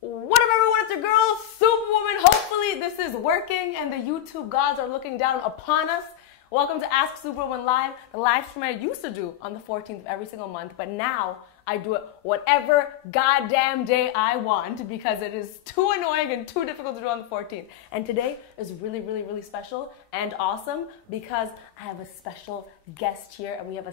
What up, everyone? It's your girl, Superwoman. Hopefully, this is working and the YouTube gods are looking down upon us. Welcome to Ask Superwoman Live, the live stream I used to do on the 14th of every single month, but now I do it whatever goddamn day I want because it is too annoying and too difficult to do on the 14th. And today is really, really, really special and awesome because I have a special guest here and we have a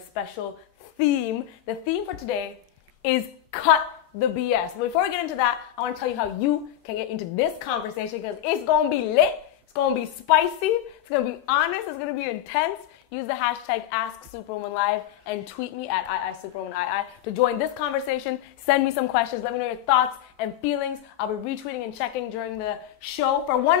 special theme. The theme for today is cut the BS. But before we get into that, I want to tell you how you can get into this conversation because it's gonna be lit, it's gonna be spicy, it's gonna be honest, it's gonna be intense. Use the hashtag AskSuperwomanLive and tweet me at IISuperwomanII to join this conversation. Send me some questions. Let me know your thoughts and feelings. I'll be retweeting and checking during the show. For one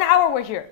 hour, we're here.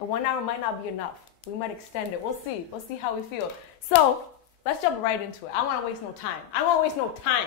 But one hour might not be enough. We might extend it. We'll see. We'll see how we feel. So let's jump right into it. I want to waste no time. I want to waste no time.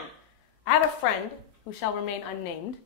I have a friend who shall remain unnamed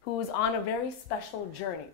who's on a very special journey.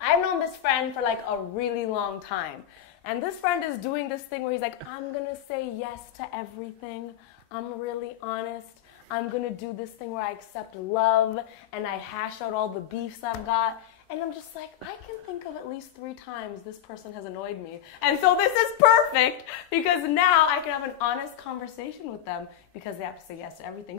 I've known this friend for like a really long time. And this friend is doing this thing where he's like, I'm gonna say yes to everything. I'm really honest. I'm gonna do this thing where I accept love and I hash out all the beefs I've got. And I'm just like, I can think of at least three times this person has annoyed me. And so this is perfect because now I can have an honest conversation with them because they have to say yes to everything.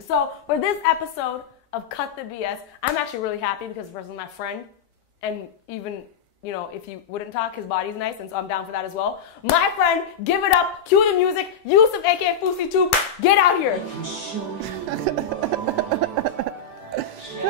So for this episode of Cut the BS, I'm actually really happy because the person is my friend. And even you know, if he wouldn't talk, his body's nice, and so I'm down for that as well. My friend, give it up, cue the music, Yusuf, aka Fousey Tube, get out here.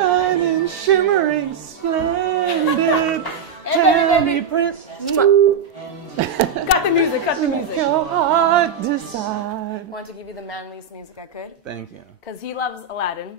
Shining, shimmering, splendid. Tell me. Prince, cut the music, cut the music. your heart decide. I want to give you the manliest music I could, Thank you. because he loves Aladdin.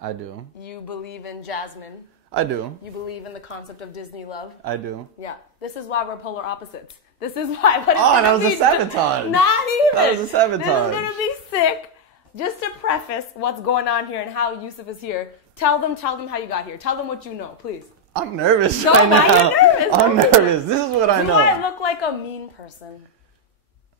I do. You believe in Jasmine. I do. You believe in the concept of Disney love. I do. Yeah, this is why we're polar opposites. This is why. But it's Oh, that gonna was a be- sabotage. Not even. That was a This is gonna be sick. Just to preface what's going on here and how Yusuf is here, tell them, tell them how you got here. Tell them what you know, please. I'm nervous No, right now. you nervous? I'm nervous. This is what I know. Do. I look like a mean person?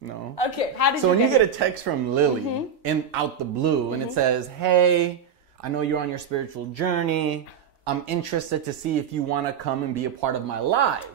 no. Okay, how did So you when you get get a text from Lilly Mm-hmm. in out the blue and it says, "Hey, I know you're on your spiritual journey. I'm interested to see if you want to come and be a part of my live."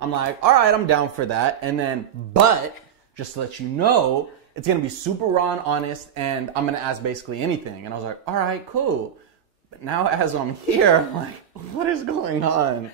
I'm like, "All right, I'm down for that." And then, but just to let you know, it's gonna be super raw and honest, and I'm gonna ask basically anything. And I was like, "All right, cool." But now as I'm here, I'm like, "What is going on?"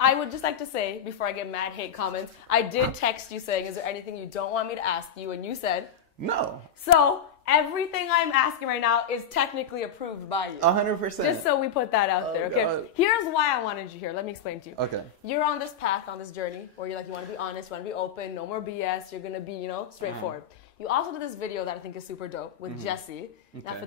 I would just like to say, before I get mad hate comments, I did text you saying, is there anything you don't want me to ask you? And you said, No, so everything I'm asking right now is technically approved by you. hundred percent. Just so we put that out there, Oh, okay? God. Here's why I wanted you here. Let me explain to you. Okay. You're on this path, on this journey, where you're like, you want to be honest, you want to be open, no more BS. You're gonna be, you know, straightforward. Mm. You also did this video that I think is super dope with Jesse. Now, Mm-hmm. Okay. for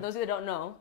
those of you that don't know,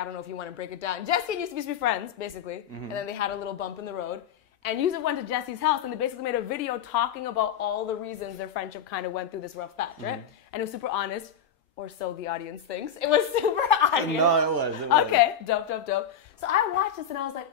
I don't know if you want to break it down. Jesse and used to be friends, basically, Mm-hmm. and then they had a little bump in the road. And Yusuf went to Jesse's house, and they basically made a video talking about all the reasons their friendship kind of went through this rough patch, right? Mm-hmm. And it was super honest, or so the audience thinks. It was super honest. No, it was. It was. Okay, dope, dope, dope. So I watched this and I was like,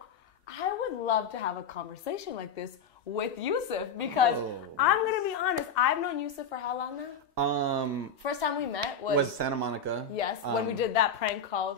I would love to have a conversation like this with Yusuf because Oh. I'm gonna be honest. I've known Yusuf for how long now? Um, First time we met was, was Santa Monica? yes when we Um, did that prank called.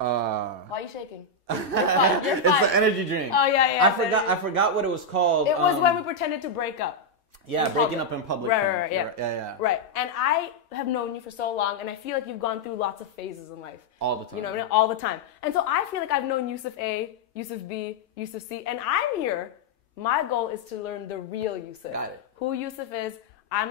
Uh, Why are you shaking? You're fine. You're it's fine. the energy drink. Oh, yeah, yeah, I forgot. energy- I forgot what it was called. It was um, when we pretended to break up. yeah in breaking public. up in public. Right, right, right, yeah. You're yeah, yeah. Right. And I have known you for so long, and I feel like you've gone through lots of phases in life. All the time. You know, all the time. And so I feel like I've known Yusuf A, Yusuf B, Yusuf C, and I'm here. My goal is to learn the real Yusuf. Got it. Who Yusuf is. I'm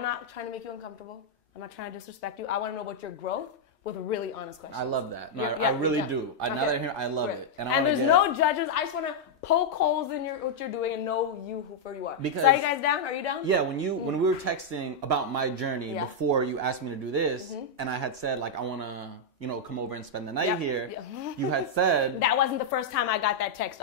not trying to make you uncomfortable. I'm not trying to disrespect you. I want to know about your growth with really honest questions. I love that. No, I, yeah, I really yeah. do. I, Now that I'm here, I love Right. it. And, I wanna there's no judges. I just want to poke holes in your what you're doing and know you who for you are. Because- so are you guys down? Are you down? Yeah, when you when we were texting about my journey. Mm-hmm. before you asked me to do this, and I had said like I want to you know come over and spend the night Yeah. here, Yeah. you had said. That wasn't the first time I got that text.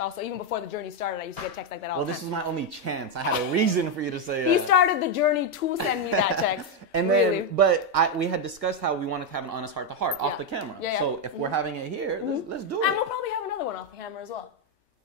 Also, even before the journey started, I used to get texts like that all well, the this time. was my only chance. I had a reason for you to say it. He started the journey to send me that text. And then, but I, we had discussed how we wanted to have an honest heart to heart off the camera. Yeah. So if we're mm-hmm. having it here, let's, mm-hmm. let's do it. And we'll probably have another one off the camera as well.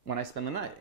when I spend the night.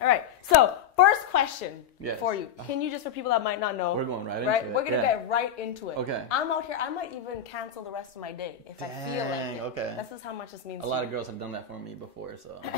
All right. So first question Yes. for you. Can you just for people that might not know? We're going right right? into it, We're gonna yeah. get right into it. Okay. I'm out here. I might even cancel the rest of my day if I feel like Dang, it. okay. This is how much this means. A lot me. of girls have done that for me before, so.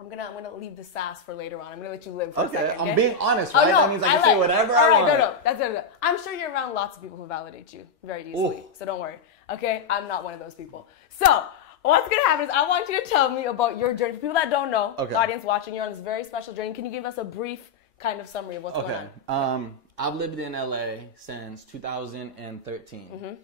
I'm gonna I'm gonna leave the sass for later on. I'm gonna let you live for a Okay. I'm being honest, Oh, right? no, That means I can say like- whatever All I want. no, no, that's it. no. I'm sure you're around lots of people who validate you very easily, Ooh. so don't worry. Okay, I'm not one of those people. So what's gonna happen is I want you to tell me about your journey. For people that don't know, Okay. the audience watching, you're on this very special journey. Can you give us a brief kind of summary of what's Okay. going on? Um, I've lived in LA since 2013. Mm-hmm.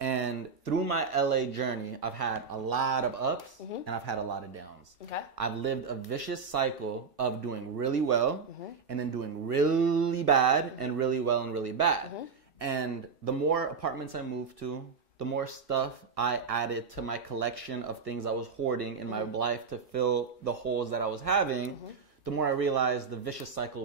And through my LA journey, I've had a lot of ups and I've had a lot of downs. Mm-hmm. Okay. I've lived a vicious cycle of doing really well Mm-hmm. and then doing really bad and really well and really bad. Mm-hmm. And the more apartments I moved to, the more stuff I added to my collection of things I was hoarding in my Mm-hmm. life to fill the holes that I was having, mm-hmm. the more I realized the vicious cycle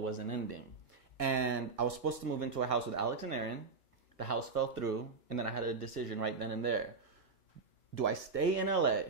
wasn't ending. And I was supposed to move into a house with Alex and Aaron. The house fell through, and then I had a decision right then and there. Do I stay in LA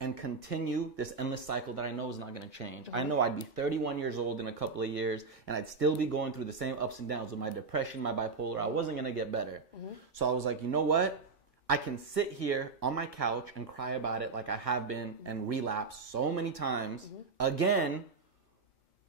and continue this endless cycle that I know is not going to change? I mm-hmm. know I'd be 31 years old in a couple of years, and I'd still be going through the same ups and downs with my depression, my bipolar. I wasn't going to get better. Mm-hmm. So I was like, you know what? I can sit here on my couch and cry about it like I have been and relapse so many times again,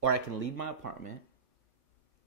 or I can leave my apartment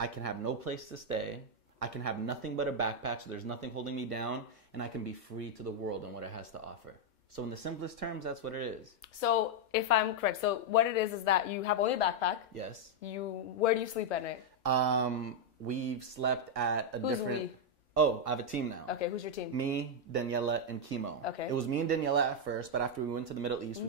I can have no place to stay. I can have nothing but a backpack, so there's nothing holding me down, and I can be free to the world and what it has to offer. So, in the simplest terms, that's what it is. So if I'm correct, so what it is is that you have only a backpack. Yes. You where do you sleep at night? Um, we've slept at a Who's different. we? Oh, I have a team now. Okay, who's your team? Me, Daniela, and Chemo. Okay. It was me and Daniela at first, but after we went to the Middle East, we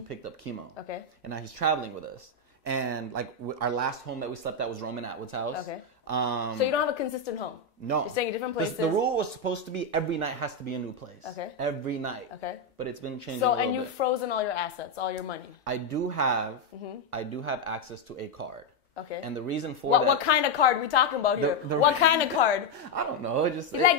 picked up Chemo. Okay. And now he's traveling with us. And like w- our last home that we slept at was Roman Atwood's house. Okay. Um, So you don't have a consistent home. No. You're staying in different places. The, rule was supposed to be every night has to be a new place. Okay. Every night. Okay. But it's been changing. So and you've bit. frozen all your assets, all your money. I do have. Mm-hmm. I do have access to a card. Okay. And the reason for what that. what kind of card we talking about here? the- what kind of card? I don't know. it Just You like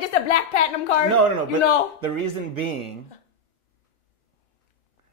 just a black platinum card? No, no, no. You know. The reason being.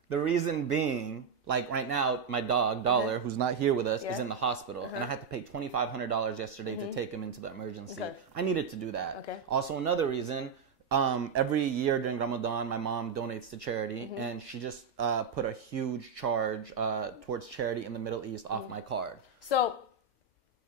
The reason being, like right now, my dog Dollar, who's not here with us, is Uh-huh. Yeah. Uh-huh. in the hospital, and I had to pay twenty five hundred dollars yesterday to take him into the emergency. Mm-hmm. Okay. I needed to do that. Okay. Also, another reason. Um, every year during Ramadan, my mom donates to charity, Mm-hmm. and she just uh, put a huge charge uh, towards charity in the Middle East off Mm-hmm. my card. So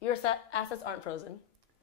your assets aren't frozen.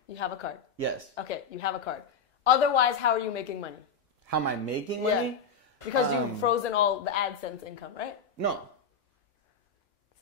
You have a card. Yes. Okay, you have a card. Otherwise, how are you making money? How am I making money? Yeah. Because Um, you've frozen all the AdSense income, right? No.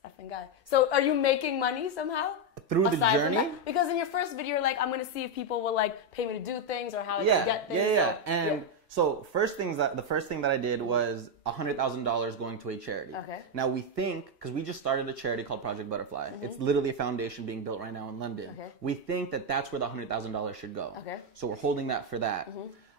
Effing guy. So are you making money somehow? Through the journey? Because in your first video, you're like, I'm gonna see if people will like pay me to do things or how I yeah, can get things. Yeah, yeah. So, And yeah. So first things that the first thing that I did was hundred thousand dollars going to a charity. Okay. Now we think because we just started a charity called Project Butterfly. It's literally a foundation being built right now in London. Mm-hmm. Okay. We think that that's where the hundred thousand dollars should go. Okay. Mm-hmm. So we're holding that for that.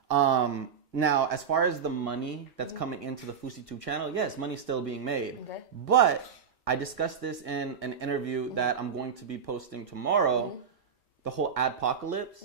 Hmm. Um, now, as far as the money that's coming into the FouseyTube channel, yes, money's still being made. Mm-hmm. Okay. But I discussed this in an interview Mm-hmm. that I'm going to be posting tomorrow. The whole adpocalypse.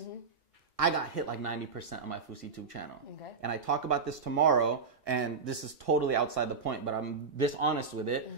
Mm-hmm. I got hit like 90% on my FouseyTube channel. Okay. And I talk about this tomorrow, and this is totally outside the point, but I'm this honest with it. Mm-hmm.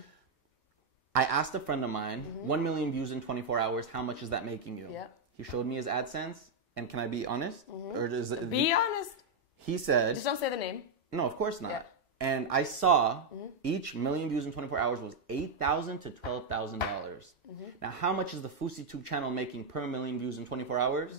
I asked a friend of mine, 1 million views in 24 hours, how much is that making you? Yeah. He showed me his AdSense, and can I be honest? Or is it, Mm-hmm. Be honest. he said, Just don't say the name. no, of course not. Yeah. And I saw each million views in 24 hours was 8,000 to twelve thousand dollars. Now, how much is the FouseyTube channel making per million views in 24 hours?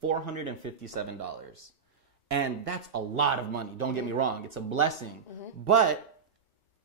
Four hundred and fifty-seven dollars, and that's a lot of money. Don't get me wrong; it's a blessing. Mm-hmm. But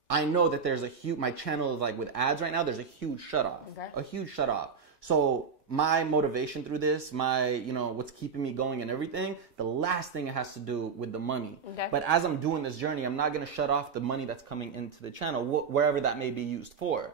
I know that there's a huge. My channel is like with ads right now. There's a huge shut off. Okay. A huge shut off. So my motivation through this, my you know what's keeping me going and everything. The last thing it has to do with the money. Okay. But as I'm doing this journey, I'm not gonna shut off the money that's coming into the channel, wh- wherever that may be used for.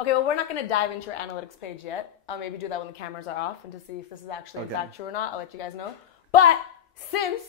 Okay, well, we're not going to dive into your analytics page yet. I'll maybe do that when the cameras are off and to see if this is actually Okay. exact true or not. I'll let you guys know. But since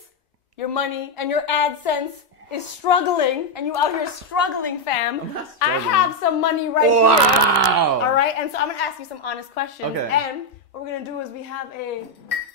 your money and your AdSense is struggling and you out here struggling, fam, I have some money right here. Wow. All right, and so I'm going to ask you some honest questions. Okay. And what we're going to do is we have a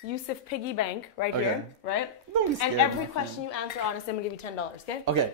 Yusuf piggy bank right here, right? Don't be scared. and every question you answer honestly, I'm going to give you $10, okay? Okay.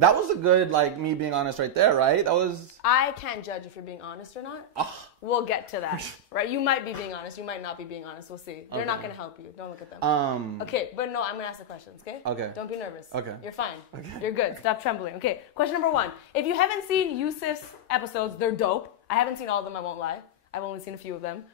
That was a good like me being honest right there, right? That was I can't judge if you're being honest or not. Ah. We'll get to that, right? You might be being honest. You might not be being honest. We'll see. They're not gonna help you. Don't look at them. um okay, but no, I'm gonna ask the questions. Okay. Okay. Don't be nervous. Okay. You're fine. Okay. You're good. Stop trembling. Okay. Question number one. If you haven't seen Yusuf's episodes, they're dope. I haven't seen all of them. I won't lie. I've only seen a few of them.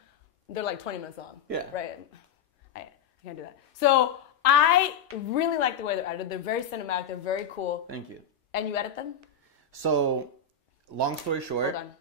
They're like 20 minutes long. Yeah. Right. I, I can't do that. So I really like the way they're edited. They're very cinematic. They're very cool. thank you. And you edit them? So long story short, Hold on.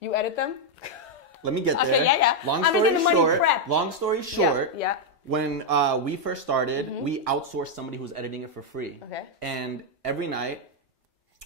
You edit them? let me get there. Okay, yeah, yeah. Long I'm story the money short, prep. long story short, Yeah. yeah. when uh, we first started, we outsourced somebody who was editing it for free. Mm-hmm. Okay. And every night,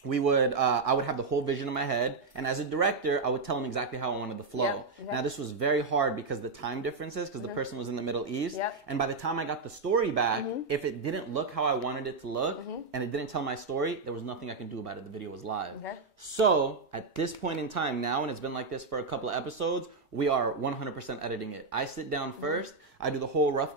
we would, uh, I would have the whole vision in my head, and as a director, I would tell them exactly how I wanted the flow. Yep. Now, this was very hard because the time differences, because the person was in the Middle East, Yep. Mm-hmm. and by the time I got the story back, if it didn't look how I wanted it to look, and it didn't tell my story, there was nothing I can do about it. The video was live. Okay. So at this point in time now, and it's been like this for a couple of episodes, we are 100% editing it. I sit down Mm-hmm. first, I do the whole rough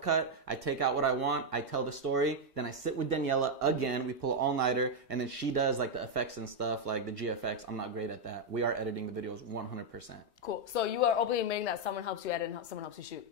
cut, I take out what I want, I tell the story, then I sit with Daniela again, we pull an all nighter, and then she does like the effects and stuff, like the GFX. I'm not great at that. We are editing the videos 100%. Cool. So you are openly admitting that someone helps you edit and someone helps you shoot.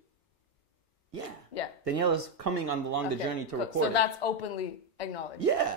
Yeah. Yeah. Daniela's coming on along the journey to record. So it. that's openly acknowledged. yeah.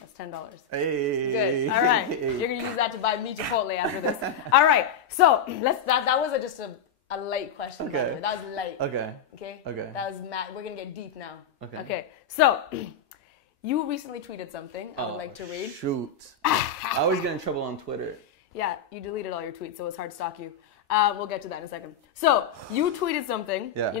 That's ten dollars. Hey. Good. All right. You're gonna use that to buy me Chipotle after this. All right. So let's. That that was a, just a, a late question. Okay. That was late. Okay. Okay. Okay. That was mad. We're gonna get deep now. Okay. Okay. So you recently tweeted something I would Oh, like to read. Shoot. I always get in trouble on Twitter. Yeah, you deleted all your tweets, so it's hard to stalk you. Uh, we'll get to that in a second. So you tweeted something. Yeah. You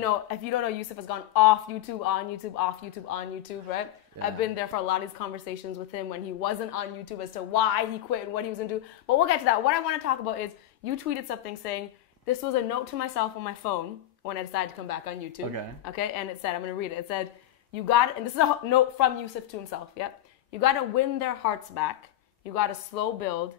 know, if you don't know, Yusuf has gone off YouTube, on YouTube, off YouTube, on YouTube, right? Yeah. I've been there for a lot of these conversations with him when he wasn't on YouTube as to why he quit and what he was gonna do. But we'll get to that. What I want to talk about is you tweeted something saying this was a note to myself on my phone when I decided to come back on YouTube. Okay. Okay, and it said, I'm gonna read it. It said, you got, and this is a note from Yusuf to himself. Yep. You got to win their hearts back. You got to slow build.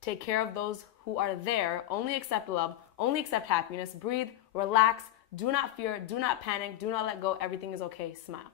Take care of those who are there. Only accept love. Only accept happiness. Breathe. Relax. Do not fear. Do not panic. Do not let go. Everything is okay. Smile.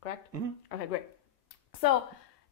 Correct? Mm-hmm. Okay, great. So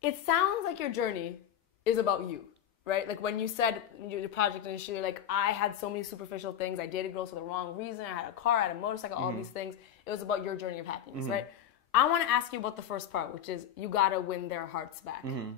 it sounds like your journey is about you, right? Like when you said your project initially, like I had so many superficial things. I dated girls for the wrong reason. I had a car, I had a motorcycle, all mm-hmm. these things. It was about your journey of happiness, mm-hmm. right? I want to ask you about the first part, which is you gotta win their hearts back. Mm-hmm.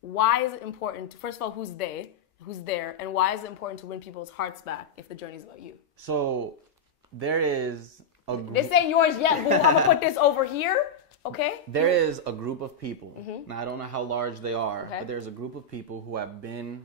Why is it important? To, first of all, who's they? Who's there? And why is it important to win people's hearts back if the journey is about you? So there is a gr- This ain't yours yet, boo. I'm gonna put this over here. Okay? there is a group of people. Now I don't know how large they are, Mm-hmm. Okay. but there's a group of people who have been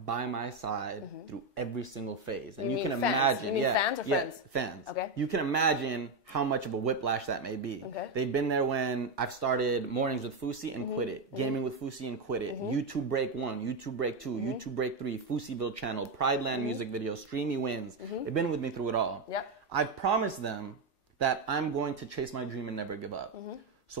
by my side through every single phase, and Mm-hmm. You you, can fans? imagine. You mean yeah, fans or yeah, friends? Fans. Okay. You can imagine how much of a whiplash that may be. Okay. They've been there when I've started mornings with Fousey and quit Mm-hmm. it, gaming with Fousey and quit it, YouTube break one, YouTube break 2 Mm-hmm. YouTube break three, Fusiville channel, Pride Land music video, Streamy wins. They've been with me through it all. Mm-hmm. Yep. I've promised them that I'm going to chase my dream and never give up. Mm-hmm. So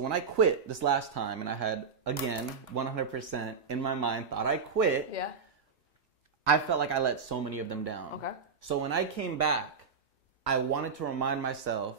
when I quit this last time, and I had again 100% in my mind thought I quit, Yeah. I felt like I let so many of them down. Okay. So when I came back, I wanted to remind myself,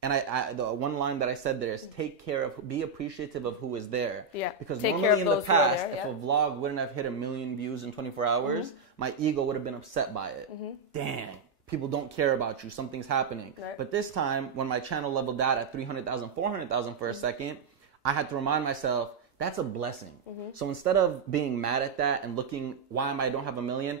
and I, I the one line that I said there is take care of, be appreciative of who is there. Yeah. Because Take normally in the past, there, if yeah. Mm-hmm. a vlog wouldn't have hit a million views in 24 hours, my ego would have been upset by it. Mhm. Damn. People don't care about you. Something's happening. Right. But this time, when my channel leveled out at 300,000, 400,000 for a second, I had to remind myself that's a blessing. Mm-hmm. So instead of being mad at that and looking, why am I don't have a million?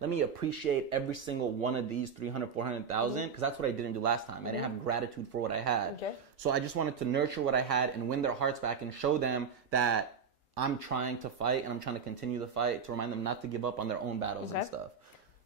Let me appreciate every single one of these 300, 400,000 because mm-hmm. that's what I didn't do last time. I didn't have mm-hmm. gratitude for what I had. Okay. So I just wanted to nurture what I had and win their hearts back and show them that I'm trying to fight and I'm trying to continue the fight to remind them not to give up on their own battles Okay. and stuff.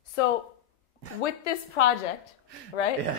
So, with this project, right? Yeah.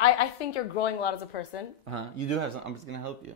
I, I think you're growing a lot as a person. Uh-huh. You do have some. I'm just gonna help you.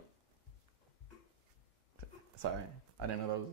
Sorry, I didn't know that was.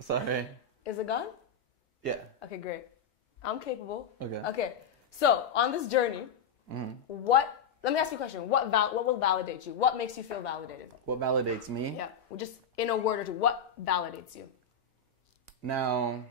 Sorry. Is it gone? Yeah. Okay, great. I'm capable. Okay. Okay. So on this journey, mm-hmm. what? Let me ask you a question. What val- What will validate you? What makes you feel validated? What validates me? Yeah. Well, just in a word or two. What validates you? Now,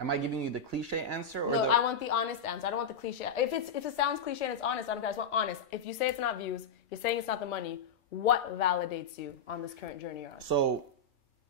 am I giving you the cliche answer or No, the? I want the honest answer. I don't want the cliche. If it's if it sounds cliche and it's honest, I don't care. I just want honest. If you say it's not views, you're saying it's not the money. What validates you on this current journey you're on? So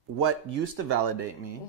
what used to validate me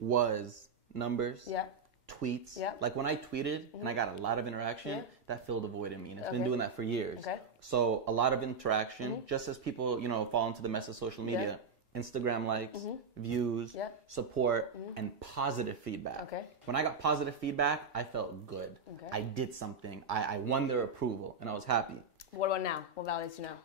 was numbers, Mm-hmm. Yeah. tweets. Yeah. Mm-hmm. Like when I tweeted and I got a lot of interaction, Yeah. that filled a void in me. And it's been doing that for years. Okay. So a lot of interaction, just as people, you know, fall into the mess of social media. Instagram likes, views, Mm-hmm. Yeah. support, and positive feedback. Okay. When I got positive feedback, I felt good. Okay. I did something. I, I won their approval, and I was happy. What about now? What validates you now?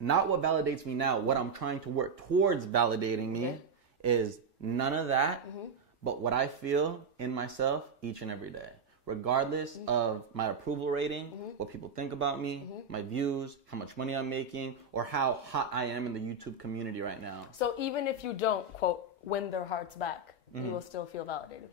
Not what validates me now. What I'm trying to work towards validating me Okay. is none of that, mm-hmm. but what I feel in myself each and every day. Regardless mm-hmm. of my approval rating, mm-hmm. what people think about me, my views, how much money I'm making, or how hot I am in the YouTube community right now. So even if you don't quote win their hearts back, Mm-hmm. you will still feel validated.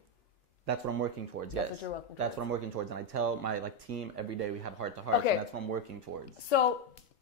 That's what I'm working towards. That's yes, what you're working That's towards. what I'm working towards, and I tell my like team every day we have heart to heart. Okay. And that's what I'm working towards. So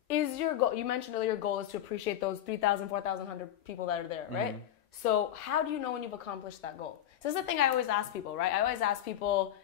is your goal? You mentioned earlier, your goal is to appreciate those 3,000, 4,000, people that are there, mm-hmm. right? Mm-hmm. So how do you know when you've accomplished that goal? So this is the thing I always ask people, right? I always ask people,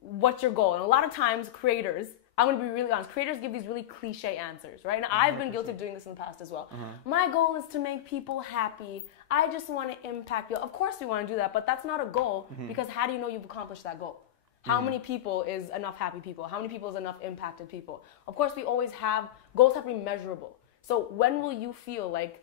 what's your goal? And a lot of times, creators, I'm gonna be really honest, creators give these really cliche answers, right? And I've been guilty of doing this in the past as well. Mm-hmm. My goal is to make people happy. I just want to impact people. Of course, we want to do that, but that's not a goal mm-hmm. because how do you know you've accomplished that goal? How many people is enough happy people? How many people is enough impacted people? Of course, we always have goals have to be measurable. So when will you feel like,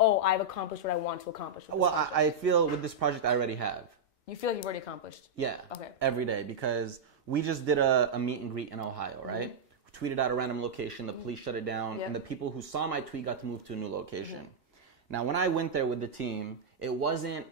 oh, I've accomplished what I want to accomplish? With this Well? I, I feel with this project I already have. you feel like you've already accomplished. Yeah. Okay. Every day because we just did a, a meet and greet in Ohio, mm-hmm. right? We tweeted out a random location, the mm-hmm. police shut it down, Yeah. and the people who saw my tweet got to move to a new location. Mm-hmm. Now, when I went there with the team, it wasn't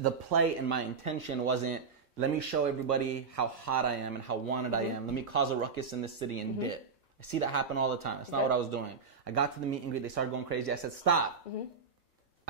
the play and my intention wasn't let me show everybody how hot I am and how wanted I am. Let me cause a ruckus in the city and dip. I see that happen all the time. That's not what I was doing. I got to the meet and greet. They started going crazy. I said, "Stop."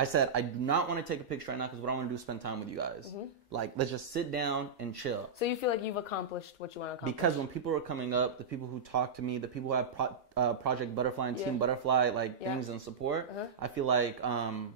I said, I do not want to take a picture right now because what I want to do is spend time with you guys. Like, let's just sit down and chill. So you feel like you've accomplished what you want to accomplish. Because when people were coming up, the people who talk to me, the people who have pro- uh, Project Butterfly and Yeah. Team Butterfly, like Yeah. things and support, Uh-huh. I feel like um,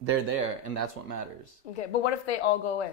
they're there and that's what matters. okay, but what if they all go away?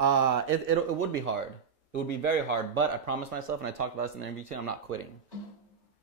Uh, it, it, it would be hard. It would be very hard, but I promised myself, and I talked about this in the interview too, I'm not quitting.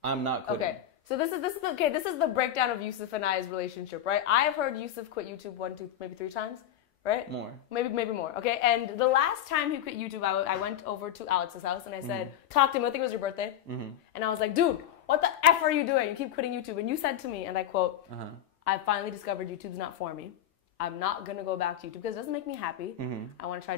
I'm not quitting. Okay. So this is this is the, okay. This is the breakdown of Yusuf and I's relationship, right? I have heard Yusuf quit YouTube one, two, maybe three times, right? More. Maybe maybe more. Okay. And the last time he quit YouTube, I, I went over to Alex's house and I said, "Talk to him." I think it was your birthday, mm-hmm. and I was like, "Dude, what the f are you doing? You keep quitting YouTube." And you said to me, and I quote, Uh-huh. "I finally discovered YouTube's not for me." I'm not gonna go back to YouTube because it doesn't make me happy. Mm-hmm. I want to try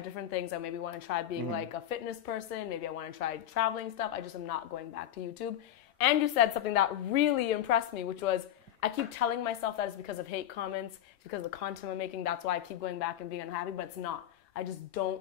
different things. I maybe want to try being mm-hmm. like a fitness person. Maybe I want to try traveling stuff. I just am not going back to YouTube. And you said something that really impressed me, which was I keep telling myself that it's because of hate comments, it's because of the content I'm making. That's why I keep going back and being unhappy, but it's not. I just don't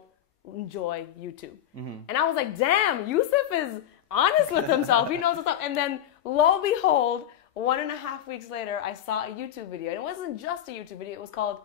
enjoy YouTube. Mm-hmm. And I was like, damn, Yusuf is honest with himself. he knows what's up. And then lo and behold, one and a half weeks later, I saw a YouTube video. And it wasn't just a YouTube video, it was called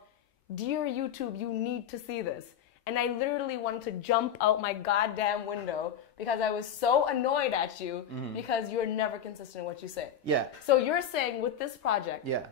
Dear YouTube, you need to see this. And I literally wanted to jump out my goddamn window because I was so annoyed at you because you're never consistent in what you say. Yeah. So you're saying with this project, Yeah.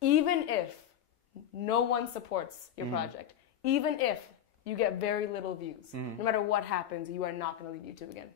even if no one supports your Mm-hmm. project, even if you get very little views, Mm-hmm. no matter what happens, you are not going to leave YouTube again.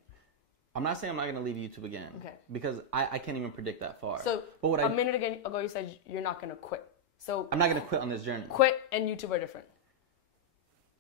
I'm not saying I'm not going to leave YouTube again. Okay. Because I, I can't even predict that far. So but what a I, minute ago you said you're not going to quit. So I'm not going to quit on this journey. quit and YouTube are different.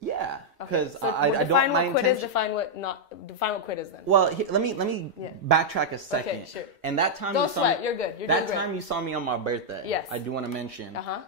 Yeah. Okay. Because so I, I define don't. what my quit is. Define what not. Define what quit is then. Well, he, let me let me Yeah. backtrack a second. Okay, sure. And that time Don't you saw sweat, me, you're good, you're that time you saw me on my birthday. Yes. I do want to mention. Uh huh.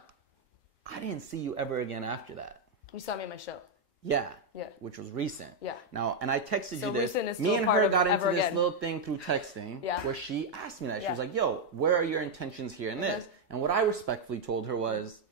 I didn't see you ever again after that. You saw me at my show. Yeah. Yeah. Which was recent. Yeah. Now, and I texted So you this. recent is me and her got into this again. little thing through texting Yeah. where she asked me that. She Yeah. was like, "Yo, where are your intentions here in this?" Mhm. And what I respectfully told her was,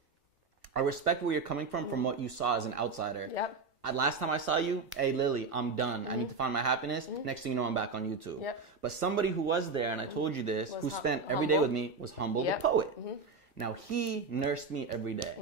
"I respect where you're coming from from what you saw as an outsider." Mm-hmm. Yep. Uh, Last time I saw you, hey Lilly, I'm done. I need to find my happiness. Next thing you know, I'm back on YouTube. Mm-hmm. Yep. But somebody who was there, and I told you this, Was who hum- spent every day humble. with me, was humble Yep. Mm-hmm. the poet. Now he nursed me every day.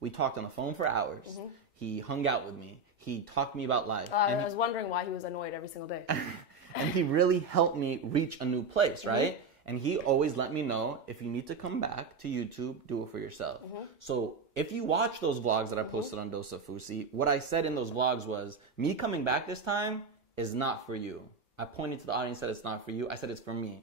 We talked on the phone for hours. He hung out with me. He talked to me about life. Uh, and I he- was wondering why he was annoyed every single day. and he really helped me reach a new place, Mm-hmm. right? And he always let me know if you need to come back to YouTube, do it for yourself. Mm-hmm. So if you watch those vlogs that I posted on Dosa Fousey, what I said in those vlogs was me coming back this time is not for you. I pointed to the audience said it's not for you. I said it's for me.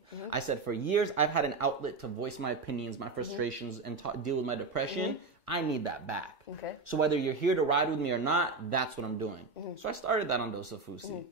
Mm-hmm. I said for years I've had an outlet to voice my opinions, my frustrations, and ta- deal with my depression. I need that back. Mm-hmm. Okay. So whether you're here to ride with me or not, that's what I'm doing. Mm-hmm. So I started that on Dose of Fousey.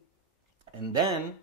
And then,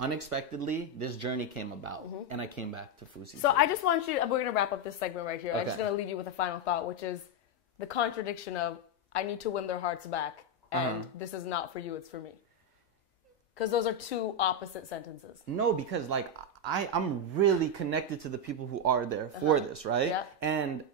unexpectedly, this journey came about, and I came back to Fousey. Mm-hmm. So I just want you. We're gonna wrap up this segment right here. I'm just Okay. gonna leave you with a final thought, which is the contradiction of I need to win their hearts back, and Uh-huh. this is not for you. It's for me. Because those are two opposite sentences. No, because like I, I'm really connected to the people who are there for this, right? Uh-huh. Yeah. And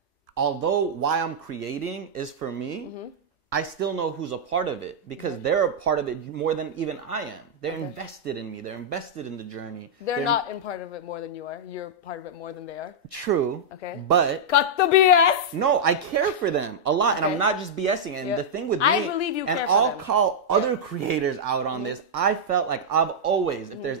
although why I'm creating is for me, Mm-hmm. I still know who's a part of it because they're a part of it more than even I am. They're invested in me. They're invested in the journey. They're not in part of it more than you are. You're part of it more than they are. true. Okay. But Cut the BS. no, I care for them a lot, and I'm not just BSing. And Yeah. the thing with I me, believe you and care I'll them. call other creators out on this. I felt like I've always, Mm-hmm. if there's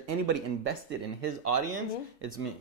anybody invested in his audience, it's me,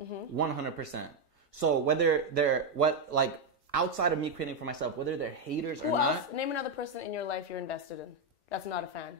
Mm-hmm. one hundred percent. So whether they're what like outside of me creating for myself, whether they're haters or Who not, else? Name another person in your life you're invested in. That's not a fan.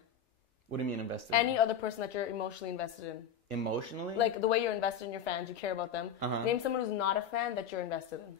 what do you mean invested? Any in? other person that you're emotionally invested in. emotionally? Like the way you're invested in your fans, you care about them. Uh-huh. Name someone who's not a fan that you're invested in.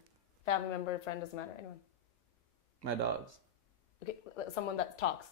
Family member, friend, doesn't matter. Anyone. my dogs. Okay, someone that talks.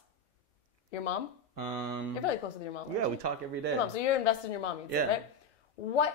Your mom? Um, You're really close with your mom. yeah, aren't we talk every day. Your mom. So you're invested in your mom, you'd say, right? What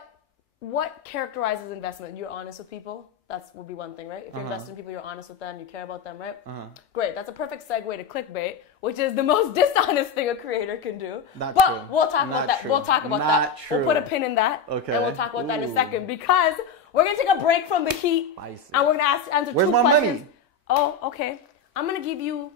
what characterizes investment? You're honest with people. That's would be one thing, right? If you're Uh-huh. invested in people, you're honest with them, you care about them, right? Uh-huh. Great. That's a perfect segue to clickbait, which is the most dishonest thing a creator can do. Not but true. we'll talk Not about that. true. We'll talk about Not that. We'll put a pin in that. Okay. And we'll talk about that in a second because we're gonna take a break from the heat Spicy. and we're gonna ask answer Where's two my questions. money? Oh, okay. I'm gonna give you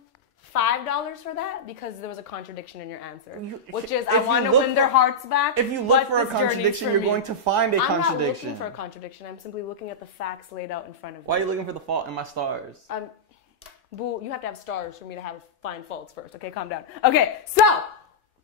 five dollars for that because there was a contradiction in your answer, You- which is I want to win their hearts back. If you look for a this journey is contradiction, for you're me. going to find a I'm not contradiction. looking for a contradiction. I'm simply looking at the facts laid out in front of me. Why are you looking for the fault in my stars? I'm, boo, you have to have stars for me to have find faults first. Okay, calm down. Okay, so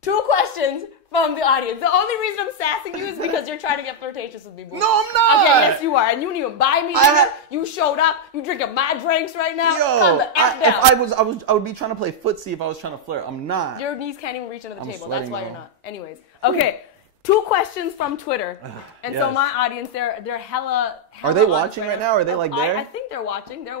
two questions from the audience. The only reason I'm sassing you is because you're trying to get flirtatious with me, boo. No, I'm not. Okay, yes, you are, and you didn't even buy me. I dinner. ha- you showed up. You drinking my drinks right now. Yo, calm the f I, down. if I was, I was, I would be trying to play footsie if I was trying to flirt. I'm not. Your knees can't even reach under the I'm table. That's why you're not. Anyways, okay. Two questions from Twitter, and so my audience, they're they're hella. hella Are they watching right now? Are they, like, I- there? I, think they're watching. They're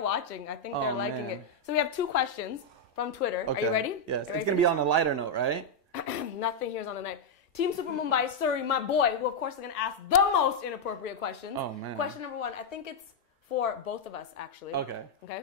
watching. I think they're Oh, liking man. it. So we have two questions from Twitter. okay. Are you ready? Yes, You it's gonna be on a lighter note, right? Nothing here's on the night. Team Super Mumbai, Surrey, my boy, who of course is gonna ask the most inappropriate questions. Oh, man. Question number one. I think it's for both of us actually. Okay. Okay.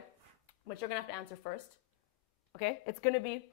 But you're gonna have to answer first. Okay? It's gonna be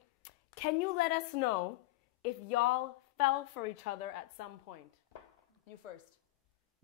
Can you let us know if y'all fell for each other at some point? You first.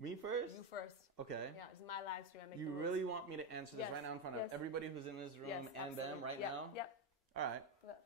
Me first. You first. Okay. Yeah, it's my live stream. I make You really want me to answer this Yes, right now in front yes. of everybody who's in this room yes, and them right Yep, now? Yep. All right. Yep.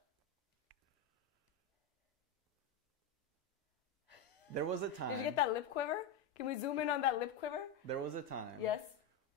There was a time. Did you get that lip quiver? Can we zoom in on that lip quiver? There was a time. Yes.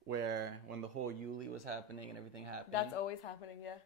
Where when the whole Yuli was happening and everything happened, That's always happening, yeah.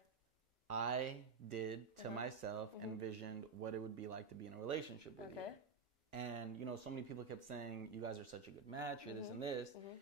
I did to Uh-huh. myself Mhm. envisioned what it would be like to be in a relationship with Okay. you. And you know, so many people kept saying, "You guys are such a good match. You're this and this." Mhm.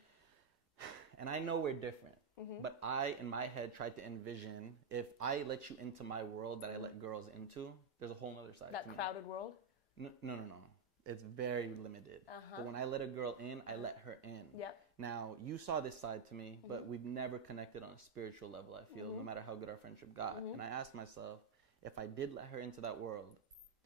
And I know we're different, Mhm. but I, in my head, tried to envision if I let you into my world that I let girls into, there's a whole other side That to me. crowded world? No, no, no, no. It's very limited. Uh-huh. But when I let a girl in, I let her in. Yep. Now, you saw this side to me, Mm-hmm. but we've never connected on a spiritual level, I feel, no matter how good our friendship got. Mm-hmm. And I asked myself, if I did let her into that world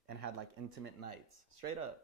and had like intimate nights, straight up,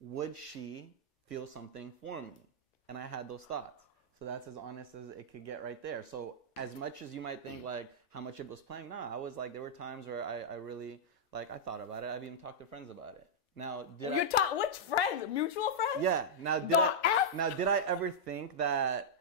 would she feel something for me? And I had those thoughts. So that's as honest as it could get right there. So as much as you might think like how much it was playing, nah, I was like there were times where I, I really like I thought about it. I've even talked to friends about it. Now did You're I ta- which friends? Mutual friends? Yeah. Now did The I F? now did I ever think that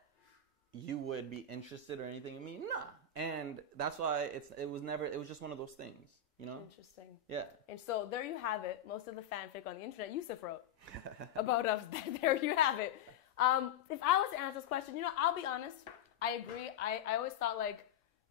you would be interested or anything in me? Nah. And that's why it's it was never it was just one of those things, you know? Interesting. Yeah. And so there you have it. Most of the fanfic on the internet Yusuf wrote about us. there you have it. Um, if I was to answer this question, you know, I'll be honest. I agree. I, I always thought like,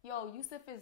yo, Yusuf is.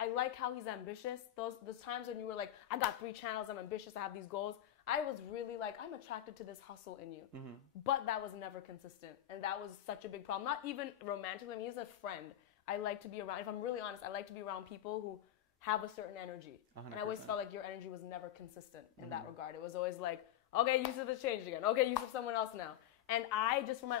I like how he's ambitious. Those those times when you were like, I got three channels. I'm ambitious. I have these goals. I was really like, I'm attracted to this hustle in you. Mm-hmm. But that was never consistent, and that was such a big problem. Not even romantically. I mean, he's a friend. I like to be around. If I'm really honest, I like to be around people who have a certain energy. And I always felt like your energy was never consistent in Mm-hmm. that regard. It was always like, okay, Yusuf has changed again. Okay, Yusuf, someone else now. And I, just for my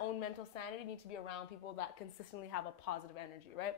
own mental sanity, need to be around people that consistently have a positive energy, right?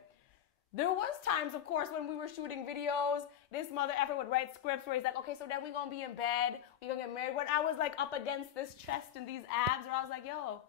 There was times, of course, when we were shooting videos, this mother effer would write scripts where he's like, okay, so then we're gonna be in bed, we're gonna get married. When I was like up against this chest and these abs, where I was like, yo,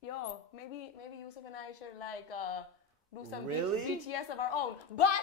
yo, maybe maybe Yusuf and I should like uh, do some Really? BTS of our own. But,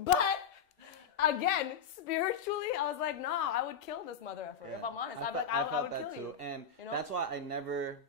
but again, spiritually, I was like, no, I would kill this mother effer. If I'm honest, I I'm like, I, I felt would that kill too, you. and You know? that's why I never.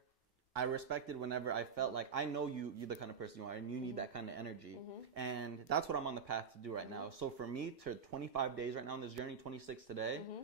I respected whenever I felt like I know you. You're the kind of person you are, and you need Mm-hmm. that kind of energy. And that's what I'm on the path to do right now. So for me, to 25 days right now on this journey, 26 today, Mm-hmm.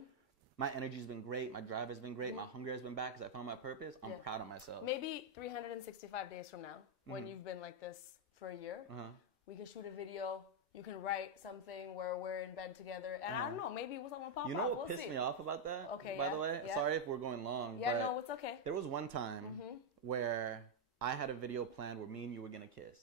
my energy's been great. My drive has been great. My hunger has been back because I found my purpose. I'm Yeah. proud of myself. Maybe 365 days from now, Mm-hmm. when you've been like this for a year, Uh-huh. we can shoot a video. You can write something where we're in bed together, and I don't know, maybe someone will pop Uh-huh. You know up. what we'll pissed see. me off about that? Okay, By yeah, the way, yeah. sorry if we're going long. Yeah, but no, it's okay. There was one time Mm-hmm. where I had a video planned where me and you were gonna kiss,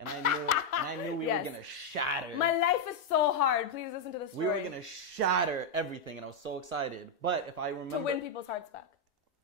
and I knew, and I knew we Yes. were gonna shatter. My life is so hard. Please listen to the story. we were gonna shatter everything, and I was so excited. But if I remember, to win people's hearts back.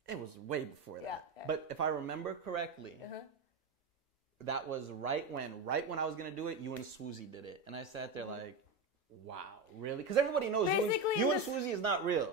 it was way before that. Yeah, yeah. But if I remember correctly, Uh-huh. That was right when, right when I was gonna do it, you and Swoozie did it, and I sat there like, "Wow, really?" Because everybody knows you and- Basically, you, and Swoozie is not real.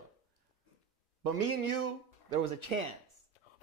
But me and you, there was a chance.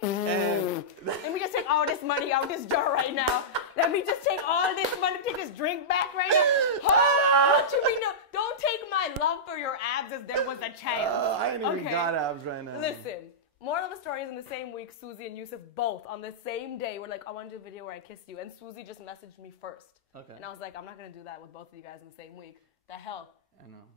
and Let me just take all this money out this jar right now. Let me just take all this money, take this drink back right now. Oh, what you mean? No, don't take my love for your abs as there was a chance. Uh, I ain't even Okay. got abs right now. Listen, moral of the story is in the same week, Susie and Yusuf both on the same day were like, I want to do a video where I kiss you. And Susie just messaged me first. Okay. And I was like, I'm not going to do that with both of you guys in the same week. The hell? I know.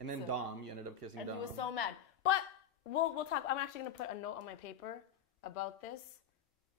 And then So- Dom, you ended up kissing And Dom. he was so mad. But we'll, we'll talk. I'm actually going to put a note on my paper about this.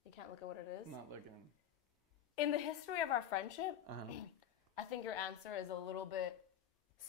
You can't look at what it is. Not looking. In the history of our friendship, Uh-huh. I think your answer is a little bit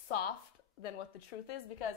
soft than what the truth is because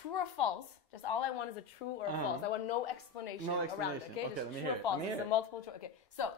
true or false, just all I want is a true or a Uh-huh. false. I want no explanation, No around it. Okay, Okay, just true or false. It's a multiple choice. Okay, so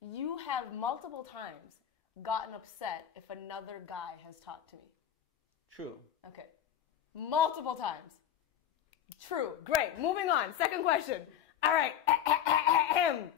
you have multiple times gotten upset if another guy has talked to me. True. Okay. Multiple times. True. Great. Moving on. Second question. All right.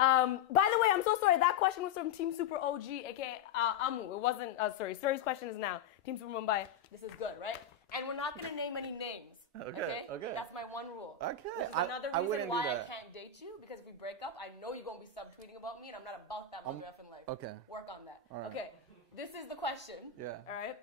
Um, by the way, I'm so sorry. That question was from Team Super OG, aka uh, Amu. It wasn't. Uh, sorry. Story's question is now Team Super Mumbai. This is good, right? And we're not gonna name any names. Okay, okay. That's my one rule. Okay, This is I- another I reason wouldn't why I can't date you because if we break up, I know you're gonna be subtweeting about me, and I'm not about that mother effing life. okay. Work on that. All right. Okay. This is the question. Yeah. All right.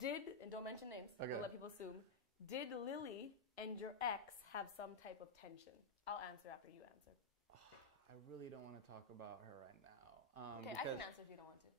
Did and don't mention names. Okay. We'll let people assume. Did Lilly and your ex have some type of tension? I'll answer after you answer. I really don't want to talk about her right now. Um, Okay, I can answer if you don't want to.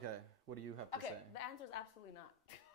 Okay, what do you have to Okay, say? the answer is absolutely not.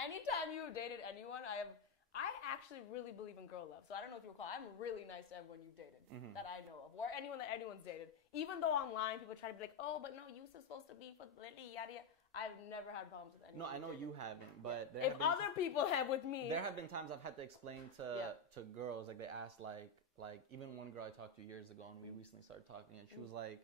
Anytime you've dated anyone, I have. I actually really believe in girl love. So I don't know if you recall. I'm really nice to everyone you've dated Mm-hmm. that I know of, or anyone that anyone's dated. Even though online people try to be like, "Oh, but no, you supposed to be for Lilly, yada yada." I've never had problems with anyone. no, I know dated. you haven't, but there If have been other people have with me, there have been times I've had to explain to Yeah. to girls like they asked like like even one girl I talked to years ago and we recently started talking and she was like,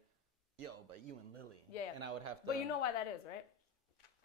"Yo, but you and Lilly." Mm. Yeah, yeah. And I would have to. but you know why that is, right?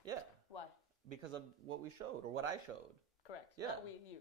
Yeah, Why? Because of what we showed or what I showed. Correct. Yeah. Not we, you.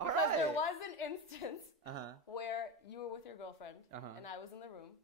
All Because there was an instance Uh huh. where you were with your girlfriend Uh-huh. and I was in the room,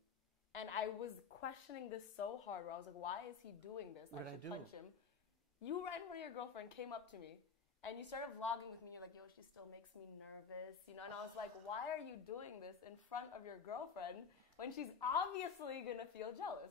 and I was questioning this so hard. Where I was like, "Why is he doing this? What did I should do? punch him." You right in front of your girlfriend came up to me, and you started vlogging with me. And you're like, "Yo, she still makes me nervous," you know. And I was like, "Why are you doing this in front of your girlfriend when she's obviously gonna feel jealous?"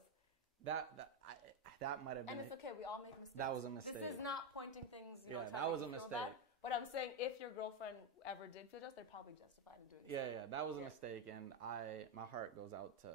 That that I, that might have been. And it's it. okay. We all make mistakes. That was a mistake. This is not pointing things. You know, Yeah, that was a feel bad. mistake. But I'm saying if your girlfriend ever did feel jealous, they're probably justified in doing it. Yeah, yeah, that was a Yeah. mistake, and I my heart goes out to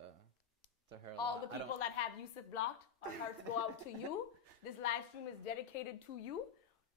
to her. All the people that have Yusuf blocked, our hearts go out to you. This live stream is dedicated to you.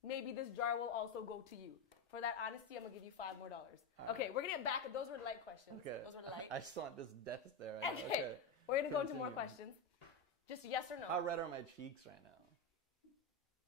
Maybe this jar will also go to you. For that honesty, I'm gonna give you five more dollars. Okay, we're gonna get back. Those were light questions. Okay. Those were light. I just want this death stare. Right okay. okay. we're gonna go into more questions. Just yes or no. How red are my cheeks right now?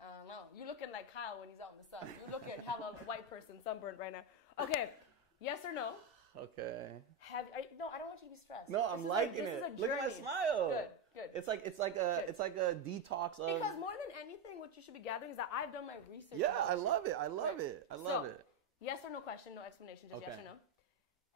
I don't know. You're looking like Kyle when he's out in the sun. You look at have a white person sunburned right now. Okay, yes or no? Okay. Have are, no? I don't want you to be stressed. No, This I'm liking is it. Look at my smile. Good. Good. It's like it's like a Good. it's like a detox of. Because more than anything, what you should be gathering is that I've done my research. yeah, I love it. I love Right. it. I love So, it. Yes or no question, no explanation, just yes or no.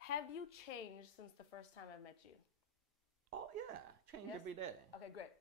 Have you changed since the first time I met you? Oh yeah, change Yes? every day. Okay, great.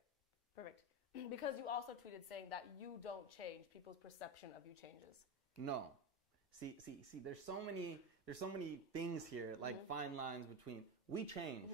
Perfect. because you also tweeted saying that you don't change, people's perception of you changes. No. See, see, see. There's so many. There's so many things here, like Mm-hmm. fine lines between. We change.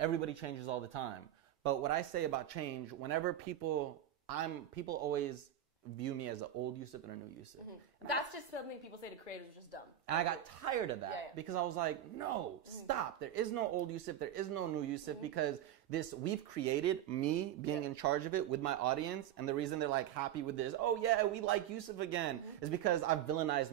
Everybody changes all the time. But what I say about change, whenever people, I'm people always view me as an old Yusuf and a new Yusuf. That's just something people say to creators, which is dumb. And I got tired of that Yeah, Mm-hmm. yeah. because I was like, no, stop. There is no old Yusuf. There is no new Yusuf Mm-hmm. because this, we've created me being in charge of it with my audience. And the reason they're like happy with this, oh yeah, we like Yusuf again, Mm-hmm. is because I've villainized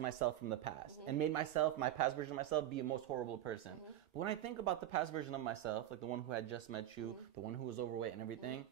myself from the past and made myself, my past version of myself, be a most horrible person. Mm-hmm. But when I think about the past version of myself, like the one who had just met you, Mm-hmm. the one who was overweight and everything,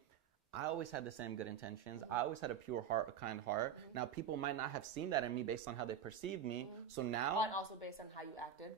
I always had the same good intentions. I always had a pure heart, a kind heart. Mm-hmm. Now, people might not have seen that in me based on how they perceived me. So now, And also based on how you acted.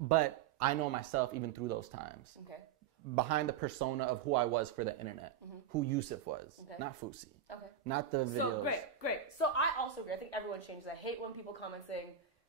but I know myself even through those times. Okay. Behind the persona of who I was for the internet, who Yusuf was, Mm-hmm. Okay. not Fousey, Okay. not the videos. So great, great. So I also agree. I think everyone changes. I hate when people comment saying,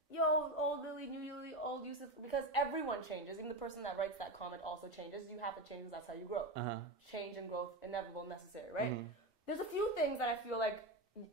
"Yo, old Lilly, new Lilly, old Yusuf," because everyone changes. Even the person that writes that comment also changes. You have to change that's how you grow. Uh-huh. Change and growth, inevitable, necessary, right? Mm-hmm. There's a few things that I feel like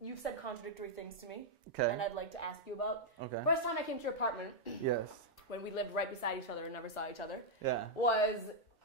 you've said contradictory things to me, Okay. and I'd like to ask you about. Okay. First time I came to your apartment Yes. when we lived right beside each other and never saw each other Yeah. was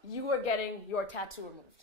you were getting your tattoo removed.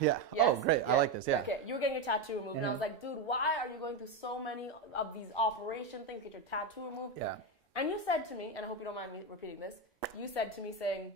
Yeah. Yes? Oh, great. I like this. Yeah. Okay, you were getting your tattoo removed, and I Mhm. was like, dude, why are you going through so many of these operation things? Get your tattoo removed. Yeah. And you said to me, and I hope you don't mind me repeating this. You said to me, saying,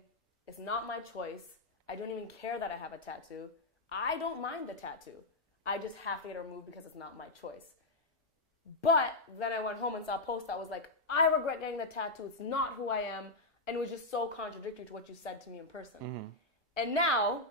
"It's not my choice. I don't even care that I have a tattoo. I don't mind the tattoo. I just have to get it removed because it's not my choice." But then I went home and saw a post that was like, "I regret getting the tattoo. It's not who I am," and it was just so contradictory to what you said to me in person. Mm-hmm. And now,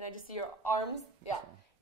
can I just see your arms? Yeah.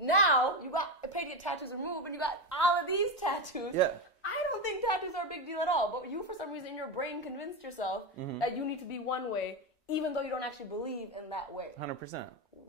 Now you got your tattoos removed, and you got all of these tattoos. Yeah. I don't think tattoos are a big deal at all. But you, for some reason, in your brain, convinced yourself Mm-hmm. that you need to be one way, even though you don't actually believe in that way. 100%.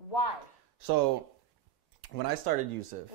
Why? So when I started Yusuf,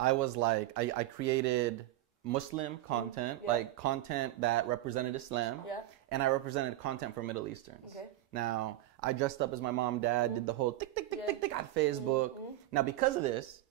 I was like, I, I created Muslim content, Yeah. like content that represented Islam, Yeah. and I represented content for Middle Easterns. Okay. Now, I dressed up as my mom, dad, did the whole tick, tick, tick, Yeah. tick, tick on Facebook. Now, because of this,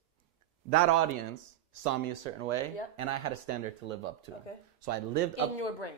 that audience saw me a certain way, Yeah. and I had a standard to live up to. Okay. So I lived up In your brain.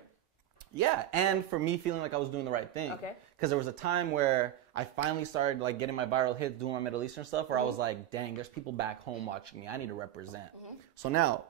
yeah, and for me feeling like I was doing the right thing. Okay. Because there was a time where I finally started like getting my viral hits, doing my Middle Eastern stuff, where I was like, dang, there's people back home watching me. I need to represent. Mm-hmm. So now,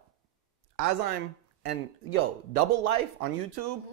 as I'm and yo, double life on YouTube,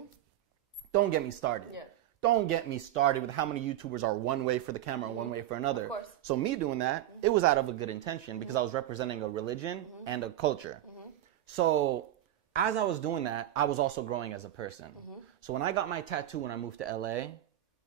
don't get me started. Mm-hmm. Yeah. Don't get me started with how many YouTubers are one way for the camera and one way for another. Of course. So me doing that, it was out of a good intention because I was representing a religion mm-hmm. and a culture. Mhm. So as I was doing that, I was also growing as a person. Mm-hmm. So when I got my tattoo when I moved to LA,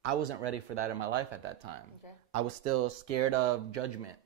I wasn't ready for that in my life at that time. Okay. I was still scared of judgment.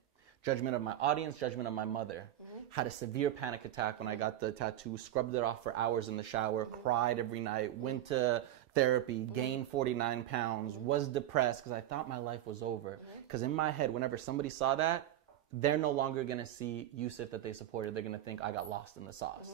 Judgment of my audience, judgment of my mother. Mm-hmm. Had a severe panic attack when I got the tattoo, scrubbed it off for hours in the shower, cried every night, went to therapy, mm-hmm. gained 49 pounds, mm-hmm. was depressed because I thought my life was over. Mm-hmm. Because in my head, whenever somebody saw that, they're no longer gonna see Yusuf that they supported. They're gonna think I got lost in the sauce.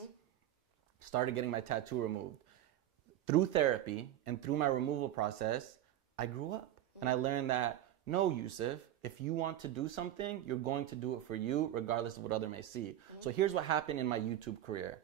Started getting my tattoo removed. Through therapy and through my removal process, I grew up and I learned that no, Yusuf, if you want to do something, you're going to do it for you, regardless of what other may see. So here's what happened in my YouTube career.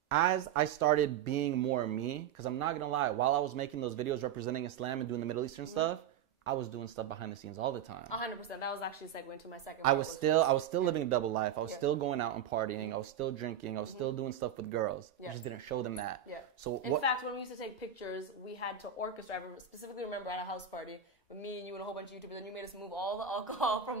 As I started being more me, because I'm not gonna lie, while I was making those videos representing Islam and doing the Middle Eastern stuff, I was doing stuff behind the scenes all the time. 100%. That was actually a segue into my second I was still I was still living a double life. I was Yeah. still going out and partying. I was still drinking. I was mm-hmm. still doing stuff with girls. Yeah. I just didn't show them that. Yeah. So In what? fact, when we used to take pictures, we had to orchestrate. I specifically remember at a house party me and you and a whole bunch of YouTubers, and you made us move all the alcohol from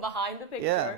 behind the picture. Yeah.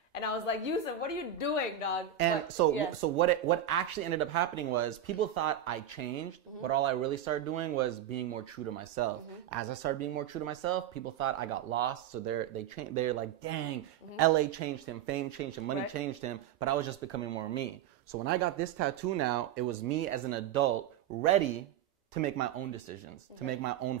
And I was like, Yusuf, what are you doing, dog? and But, so yeah. so what it, what actually ended up happening was people thought I changed, Mm-hmm. but all I really started doing was being more true to myself. As I started being more true to myself, people thought I got lost. So they're they changed. They're like, dang, L.A. changed him, fame changed him, money Mm-hmm. Right. changed him. But I was just becoming more me. So when I got this tattoo now, it was me as an adult ready to make my own decisions, to make my own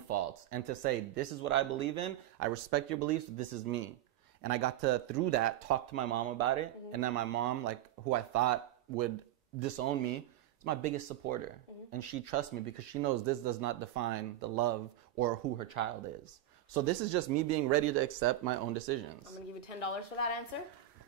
faults, and to say, this is what I believe in. I respect your beliefs. This is me. And I got to through that talk to my mom about it, mm-hmm. and then my mom, like who I thought would disown me, is my biggest supporter, mm-hmm. and she trusts me because she knows this does not define the love or who her child is. So this is just me being ready to accept my own decisions. I'm gonna give you ten dollars for that answer.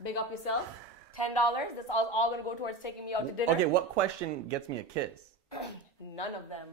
Big up yourself. Ten dollars. That's all, all gonna go towards taking me out to dinner. Okay, what question gets me a kiss? None of them.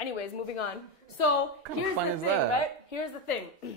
Anyways, moving on. So here's the is thing, right? Here's the thing.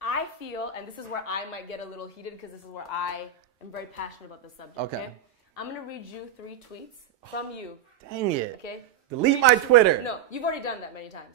I feel, and this is where I might get a little heated because this is where I am very passionate about this subject. Okay. Okay. I'm gonna read you three tweets from you. Dang it. Okay. Delete my Twitter. No, you've already done that many times.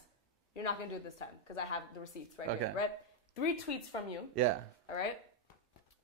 You're not gonna do it this time because I have the receipts right Okay. here. Right. Three tweets from you. Yeah. All right.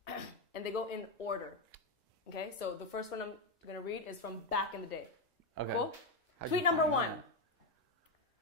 and they go in order. Okay. So the first one I'm gonna read is from back in the day. Okay. Cool. How'd Tweet number one. that?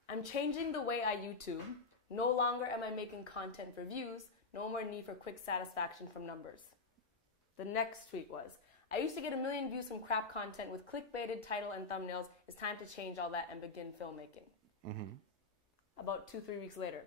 I'm changing the way I YouTube. No longer am I making content for views. No more need for quick satisfaction from numbers. The next tweet was I used to get a million views from crap content with clickbaited title and thumbnails. It's time to change all that and begin filmmaking. Mm-hmm. About two, three weeks later.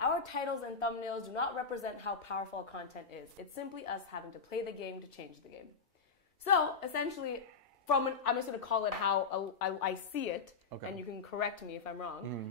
Our titles and thumbnails do not represent how powerful content is. It's simply us having to play the game to change the game. So essentially, from an, I'm just going to call it how I, I see it, Okay. and you can correct me if I'm wrong. Mm-hmm.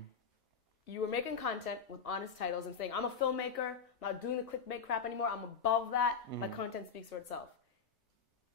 You were making content with honest titles and saying, I'm a filmmaker, I'm not doing the clickbait crap anymore, I'm above that, mm-hmm. my content speaks for itself.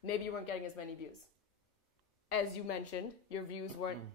Maybe you weren't getting as many views. As you mentioned, your views weren't. Mm.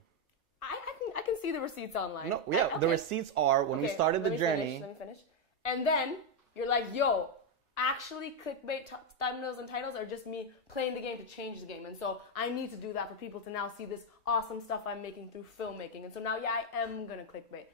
I, I, can, I can see the receipts online. No, yeah, I- the receipts are when we Okay, started the let journey. Finish, let me finish. And then you're like, yo, actually, clickbait t- thumbnails and titles are just me playing the game to change the game. And so I need to do that for people to now see this awesome stuff I'm making through filmmaking. And so now, yeah, I am gonna clickbait.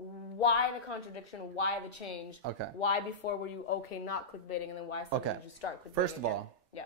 Why the contradiction? Why the change? Okay. Why before were you okay not clickbaiting, and then why suddenly Okay. did you start clickbaiting? First of again? all- yeah.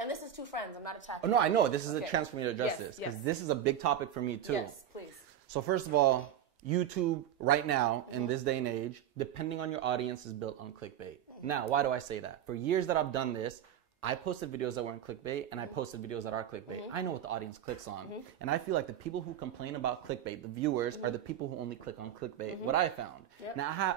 And this is two friends. I'm not attacking. Oh, no, I know. This is a chance for me to address Yes, this because yes. this is a big topic for me too. Yes, please. So first of all, YouTube right now in this day and age, depending on your audience, is built on clickbait. Mm-hmm. Now, why do I say that? For years that I've done this, I posted videos that weren't clickbait and I posted videos that are clickbait. Mm-hmm. I know what the audience clicks on. Mm-hmm. And I feel like the people who complain about clickbait, the viewers, are mm-hmm. the people who only click on clickbait. What I found. Yep. Now, I have,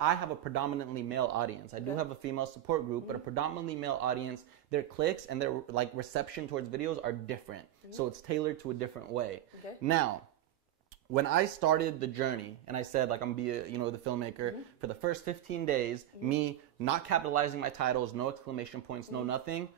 I have a predominantly male audience. I do have a female support group, but a predominantly male audience, their clicks and their like reception towards videos are different. So it's tailored to a different way. Okay. Now, when I started the journey and I said like I'm gonna be a, you know the filmmaker for the first 15 days, me not capitalizing my titles, no exclamation points, no nothing,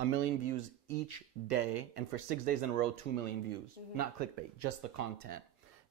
a million views each day, and for six days in a row, two million views. Mm-hmm. Not clickbait, just the content.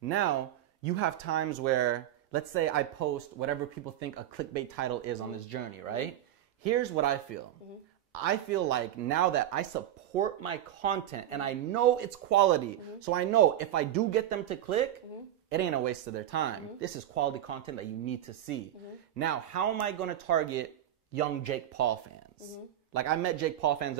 Now you have times where let's say I post whatever people think a clickbait title is on this journey, right? Here's what I feel. Mm-hmm. I feel like now that I support my content and I know it's quality, mm-hmm. so I know if I do get them to click, it ain't a waste of their time. This is quality content that you need to see. Now, how am I going to target young Jake Paul fans? Like I met Jake Paul fans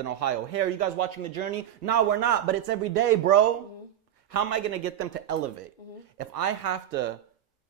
in Ohio. Hey, are you guys watching the journey? No, we're not, but it's every day, bro. Mm-hmm. How am I going to get them to elevate? Mm-hmm. If I have to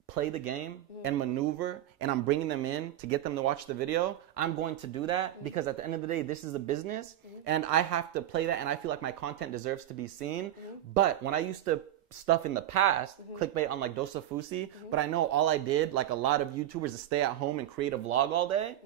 play the game mm-hmm. and maneuver and I'm bringing them in to get them to watch the video, I'm going to do that because at the end of the day, this is a business and I have to play that and I feel like my content deserves to be seen. But when I used to stuff in the past, clickbait on like Dosa Fousey, but I know all I did, like a lot of YouTubers, is stay at home and create a vlog all day.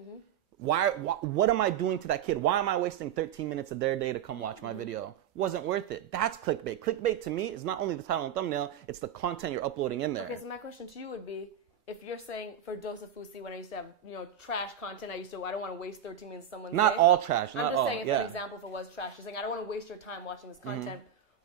Why, why, what am I doing to that kid? Why am I wasting 13 minutes of their day to come watch my video? Wasn't worth it. That's clickbait. Clickbait to me is not only the title and thumbnail, it's the content you're uploading in there. Okay, so my question to you would be, if you're saying for Dosa Fousey, when I used to have you know trash content, I used to I don't want to waste 13 minutes someone's Not day. all trash, I'm not just all, saying, yeah. an example, if it was trash, you're saying I don't want to waste your time watching this Mm-hmm. content.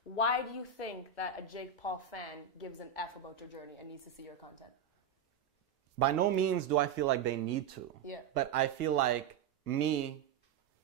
Why do you think that a Jake Paul fan gives an F about your journey and needs to see your content? By no means do I feel like they need to. Yeah. But I feel like me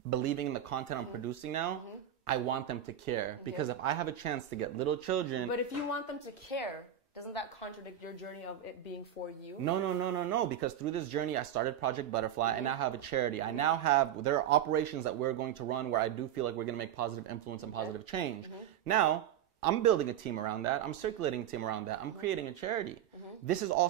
believing in the content Mm-hmm. I'm producing now, mm-hmm. I want them to care. Because if I have a chance to get little children. But if you want them to care, doesn't that contradict your journey of it being for you? no, no, no, no, no. Because through this journey, I started Project Butterfly. I mm-hmm. now have a charity. I now have, there are operations that we're going to run where I do feel like we're going to make positive influence and positive change. Mm-hmm. Now, I'm building a team around that. I'm circulating a team around that. I'm creating a charity. This is all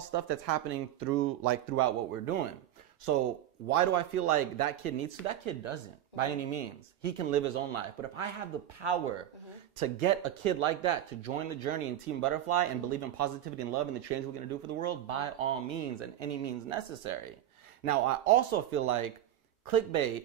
stuff that's happening through, like, throughout what we're doing. So why do I feel like that kid needs to? That kid doesn't by any means. He can live his own life. But if I have the power to get a kid like that to join the journey in Team Butterfly and believe in positivity and love and the change we're going to do for the world, by all means and any means necessary. Now, I also feel like clickbait,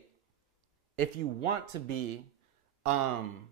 if you want to be, um,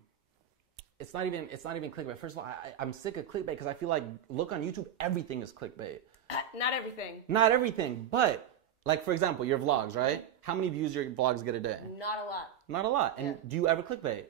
it's not even it's not even clickbait. First of all, I, I'm sick of clickbait because I feel like look on YouTube, everything is clickbait. Not everything. Not everything, but like for example, your vlogs, right? How many views your vlogs get a day? Not a lot. Not a lot. And do you ever clickbait?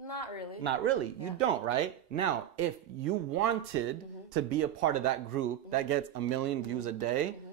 Not really. Not really. You don't, right? Now, if you wanted mm-hmm. to be a part of that group that mm-hmm. gets a million views a day, mm-hmm.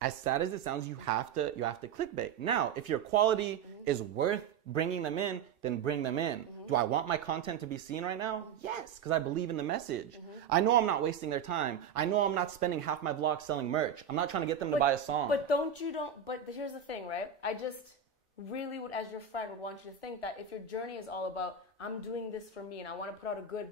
as sad as it sounds, you have to you have to clickbait. Now, if your quality is worth bringing them in, then bring them in. Do I want my content to be seen right now? Yes, because I believe in the message. Mm-hmm. I know I'm not wasting their time. I know I'm not spending half my vlog selling merch. I'm not trying to get them to buy a song. But don't you don't? But here's the thing, right? I just really would, as your friend, would want you to think that if your journey is all about I'm doing this for me and I want to put out a good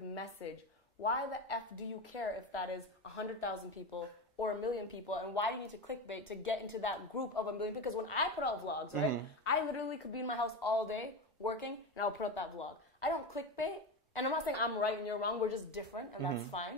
message, why the f do you care if that is hundred thousand people or a million people? And why do you need to clickbait to get into that group of a million? Because when I put out vlogs, right, mm-hmm. I literally could be in my house all day working and I'll put up that vlog. I don't clickbait, and I'm not saying I'm right and you're wrong. We're just different, and that's mm-hmm. fine.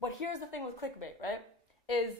But here's the thing with clickbait, right? Is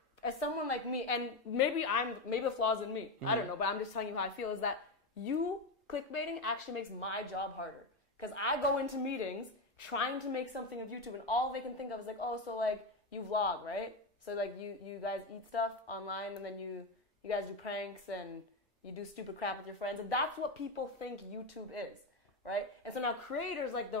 as someone like me, and maybe I'm maybe the flaws in me. I don't mm-hmm. know, but I'm just telling you how I feel. Is that you clickbaiting actually makes my job harder because I go into meetings trying to make something of YouTube, and all they can think of is like, oh, so like you vlog, right? So like you you guys eat stuff online, and then you you guys do pranks and you do stupid crap with your friends, and that's what people think YouTube is, right? And so now creators like the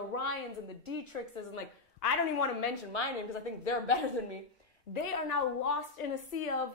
Ryans and the Dietrichses and like I don't even want to mention my name because I think they're better than me. They are now lost in a sea of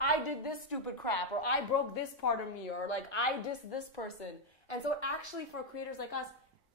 I did this stupid crap or I broke this part of me or like I dissed this person. And so actually for creators like us,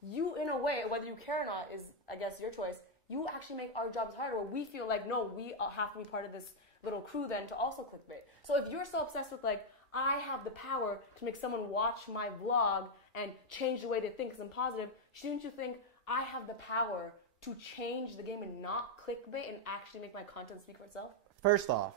you in a way, whether you care or not is I guess your choice. You actually make our jobs harder where we feel like no, we uh, have to be part of this little crew then to also clickbait. So if you're so obsessed with like I have the power to make someone watch my vlog and change the way they think because I'm positive, shouldn't you think I have the power to change the game and not clickbait and actually make my content speak for itself? First off,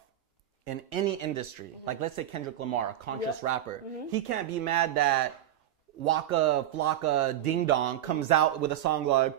in any industry, mm-hmm. like let's say Kendrick Lamar, a conscious Yeah. rapper, mm-hmm. he can't be mad that Waka Flocka Ding Dong comes out with a song like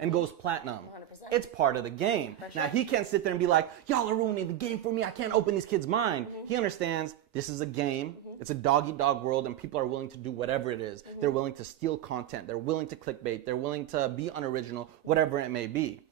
and goes platinum. 100%. It's part of the game. sure. Now he can't sit there and be like, "Y'all are ruining the game for me. I can't open these kids' mind." Mm-hmm. He understands this is a game. It's a dog eat dog world, and people are willing to do whatever it is. Mm-hmm. They're willing to steal content. They're willing to clickbait. They're willing to be unoriginal, whatever it may be.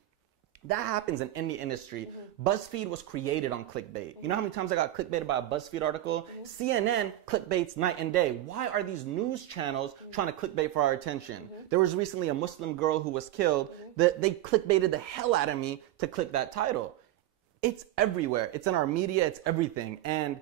That happens in any industry. Mm-hmm. BuzzFeed was created on clickbait. You know how many times I got clickbaited by a BuzzFeed article? Mm-hmm. CNN clickbaits night and day. Why are these news channels mm-hmm. trying to clickbait for our attention? There was recently a Muslim girl who was killed. That they clickbaited the hell out of me to click that title. It's everywhere. It's in our media. It's everything. And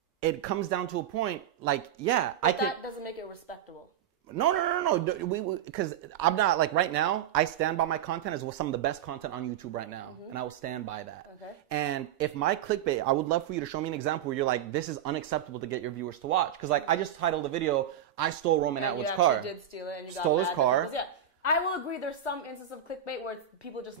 it comes down to a point like, yeah, I can. That doesn't make it respectable. No, no, no, no. We because I'm not like right now. I stand by my content as well. some of the best content on YouTube right now, and I will stand by that. Mm-hmm. Okay. And if my clickbait, I would love for you to show me an example where you're like, this is unacceptable to get your viewers to watch. Because like I just titled the video, I stole Roman And Atwood's car. did steal it and you Stole got his car. Yeah. I will agree there's some instance of clickbait where people just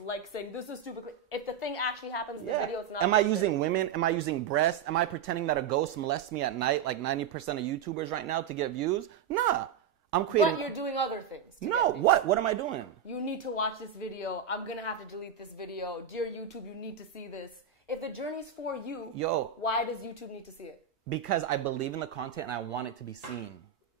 like saying this is stupid. If the thing actually happens in the video, it's not. Am I using women? Am I using breasts? Am I pretending that a ghost molests me at night like 90% of YouTubers right now to get views? Nah. I'm creating. But you're doing other things. no, what? What am I doing? You need to watch this video. I'm gonna have to delete this video. Dear YouTube, you need to see this. If the journey's for you, Yo. why does YouTube need to see it? Because I believe in the content and I want it to be seen.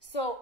So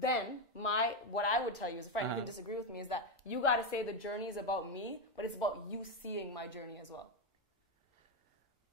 then, my what I would tell you as a friend, Uh-huh. you can disagree with me, is that you got to say the journey is about me, but it's about you seeing my journey as well.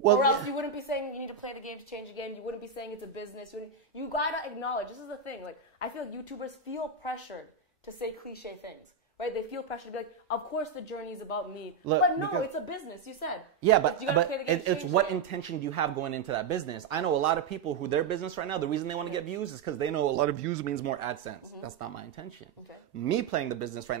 Well, or else you wouldn't be saying you need to play the game to change the game. You wouldn't be saying it's a business. You, you gotta acknowledge this is the thing. Like I feel like YouTubers feel pressured to say cliche things, right? They feel pressured to be like, "Of course, the journey is about me," Look, but no, because- it's a business. You said. Yeah, but, you but play the game it, to it's what the game. intention do you have going into that business? I know a lot of people who their business right now, the reason they want to get views is because they know a lot of views means more AdSense. That's not my intention. Mm-hmm. Okay. Me playing the business right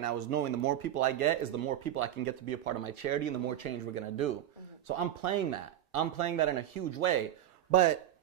now is knowing the more people I get is the more people I can get to be a part of my charity and the more change we're gonna do. Mm-hmm. So I'm playing that. I'm playing that in a huge way. But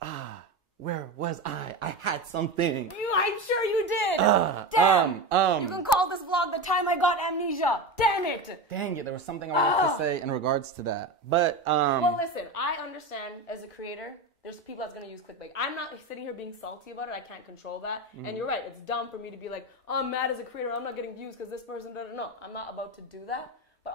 ah, where was I? I had something. You, I'm sure you did. Uh, Damn. um, um. you can call this vlog the time I got amnesia. Damn it. Dang it, there was something I wanted to say in regards to that. But um Well, listen, I understand as a creator, there's people that's gonna use clickbait. I'm not sitting here being salty about it. I can't control that. Mm-hmm. And you're right. It's dumb for me to be like, oh, I'm mad as a creator. I'm not getting views because this person doesn't know. I'm not about to do that. But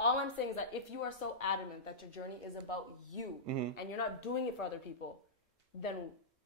all I'm saying is that if you are so adamant that your journey is about you Mm-hmm. and you're not doing it for other people, then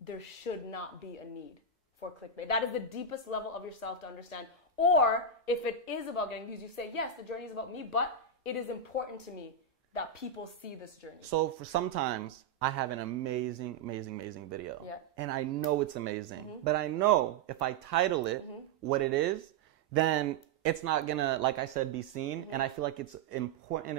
there should not be a need for clickbait. That is the deepest level of yourself to understand. Or if it is about getting views, you say, yes, the journey is about me, but it is important to me that people see this journey. So for sometimes I have an amazing, amazing, amazing video. Yeah. And I know it's amazing. But I know if I title it what it is, then it's not gonna, like I said, be seen. And I feel like it's important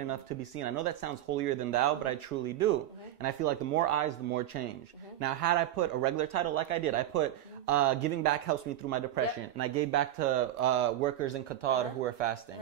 enough to be seen. I know that sounds holier than thou, but I truly do. And I feel like the more eyes, the more change. Now, had I put a regular title like I did, I put uh, giving back helps me through my depression, and I gave back to uh, workers in Qatar who are fasting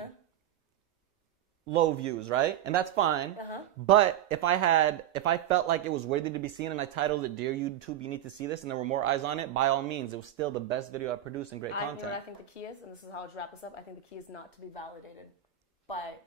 low views, right? And that's fine. Uh-huh. But if I had, if I felt like it was worthy to be seen and I titled it Dear YouTube, you need to see this, and there were more eyes on it, by all means, it was still the best video I produced and great I, you know content. what I think the key is, and this is how I'll wrap this up. I think the key is not to be validated by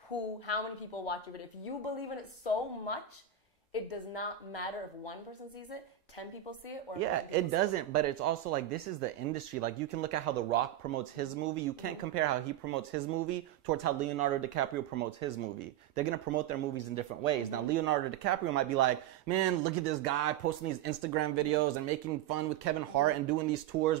who, how many people watch your video. If you believe in it so much, it does not matter if one person sees it, ten people see it, or Yeah, it doesn't, but it's also like this is the industry. Like you can look at how The Rock promotes his movie. You can't compare how he promotes his movie towards how Leonardo DiCaprio promotes his movie. They're gonna promote their movies in different ways. Now Leonardo DiCaprio might be like, man, look at this guy posting these Instagram videos and making fun with Kevin Hart and doing these tours,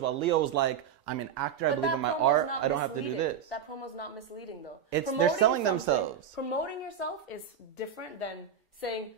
while Leo's like, I'm an actor. I believe in my art. I don't have to do this. That promo's not misleading though. It's- they're selling themselves. Promoting yourself is different than saying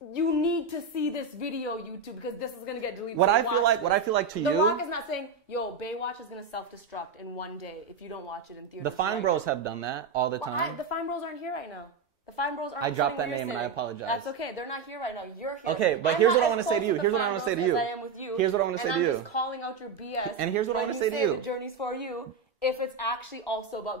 you need to see this video YouTube because this is gonna get deleted. What I feel like, what I feel like to The you, The Rock is not saying, "Yo, Baywatch is gonna self-destruct in one day if you don't watch it in theaters." the Fine right Bros now." have done that all the Well, I- time. the Fine Bros aren't here right now. The Fine Bros aren't. I dropped that name and I apologize. That's okay. They're not here right now. You're here. Okay, but I'm here's what I wanna say to you. Here's what I wanna say to you. I am with you. Here's what I wanna and say to you. just calling out your BS. And here's what I wanna say to you. The journey's for you. If it's actually also about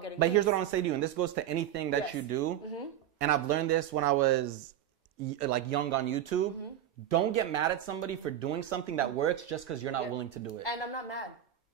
getting. But here's what I want to say to you, and this goes to anything that Yes. you do. Mm-hmm. And I've learned this when I was like young on YouTube. Mm-hmm. Don't get mad at somebody for doing something that works just because you're not Yeah. willing to do it. And I'm not mad.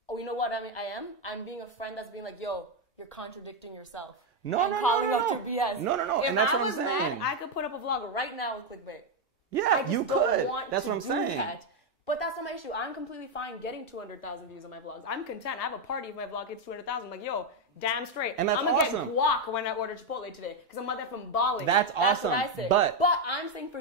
Oh, you know what? I mean, I am. I'm being a friend that's being like, "Yo, you're contradicting yourself." No, and no, no, calling no, out no. your BS. No, no, no, If and that's I what I'm was saying. Mad, I could put up a vlog right now with clickbait. yeah, you could. want That's to what I'm saying. that. But that's not my issue. I'm completely fine getting 200,000 views on my vlogs. I'm content. I have a party if my vlog hits 200,000. I'm like, yo, damn straight. And that's I'm gonna awesome. get guac when I order Chipotle today because I'm mother from Bali. That's What awesome. But- but I'm saying for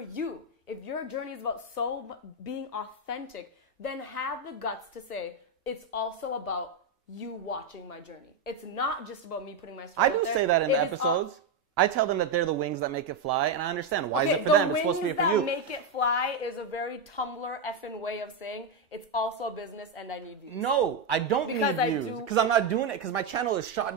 you, if your journey is about so being authentic, then have the guts to say it's also about you watching my journey. It's not just about me putting my. I do there. say that in It the is episodes. I tell them that they're the wings that make it fly, and I understand. Why is it for the them? It's supposed to be for that you. make it fly is a very Tumblr effing way of saying it's also a business and I need views. No, I don't Because need I views do- because I'm not doing it because my channel is shot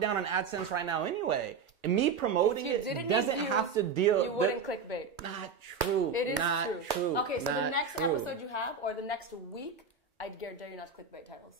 down on AdSense right now anyway. And me promoting it doesn't need have to deal. With You wouldn't clickbait. Not true. It is not true. true. Okay, so the next true. episode you have or the next week, I'd dare you not to clickbait titles.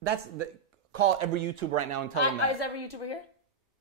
That's the call every YouTuber right now and tell them I, that. is every YouTuber here?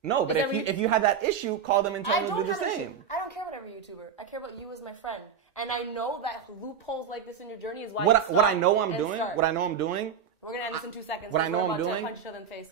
No, but if you if you have that issue, call them and tell I them to don't the same. issue. I don't care about every YouTuber. I care about you as my friend, and I know that loopholes like this in your journey is why. What I, what I know I'm doing, start. what I know I'm doing. We're gonna end this in two seconds. what I know I'm doing- punch each other in the face.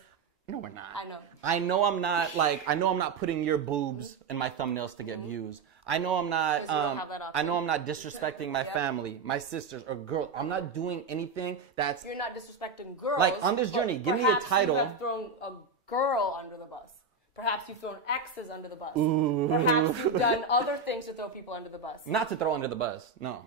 No, we're not. I know. I know I'm not like I know I'm not putting your boobs in my thumbnails to get views. I know I'm not. Because you don't Um, I know. I'm not disrespecting my Yeah. family, my sisters or girl. I'm not doing anything that's You're not disrespecting girls. Like, on this journey, give me a title. You have thrown a girl under the bus. Perhaps you've thrown exes under the bus. Perhaps you've done other things to throw people under the bus. not to throw under the bus. No.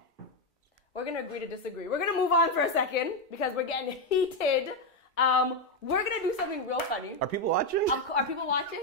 We're gonna agree to disagree. We're gonna move on for a second because we're getting heated. Um, we're gonna do something real funny. Are people watching? Are, are people watching?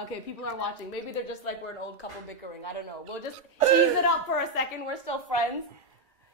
Okay, people are watching. Maybe they're just like we're an old couple bickering. I don't know. We'll just ease it up for a second. We're still friends.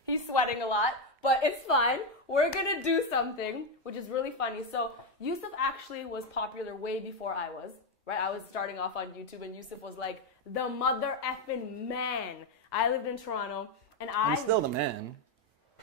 He's sweating a lot, but it's fine. We're gonna do something which is really funny. So Yusuf actually was popular way before I was. Right, I was starting off on YouTube, and Yusuf was like the mother effing man. I lived in Toronto, and I I'm still the man.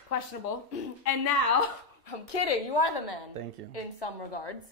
questionable. and now, I'm kidding. You are the man. Thank you. In some regards,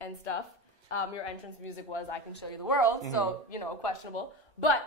and stuff. Um, your entrance music was "I Can Show You the World," Mm-hmm. so you know, questionable. But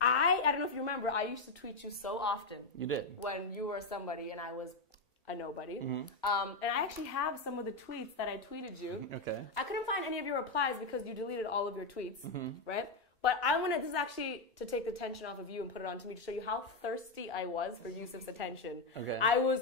I, I don't know if you remember, I used to tweet you so often You did. when you were somebody and I was a nobody. Mm-hmm. Um, and I actually have some of the tweets that I tweeted you. Okay. I couldn't find any of your replies because you deleted all of your tweets, Mm-hmm. right? But I wanted this is actually to take the tension off of you and put it onto me to show you how thirsty I was for Yusuf's attention. Okay. I was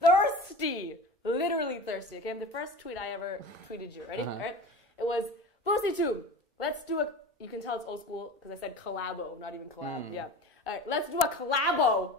thirsty, literally thirsty. Okay, the first tweet I ever tweeted you. Ready? Uh-huh. All right. It was FouseyTube. Let's do a You can tell it's old school because I said collabo, not even collab. Yeah. All right, let's do a collabo.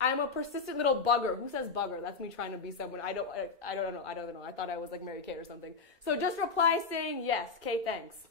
I'm a persistent little bugger. Who says bugger? That's me trying to be someone. I don't. I, I don't know. I don't know. I thought I was like Mary Kate or something. So just reply saying yes. Kate, thanks.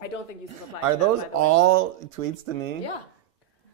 I don't think Yusuf replied. Are to that, those by the way. all tweets to me? Yeah.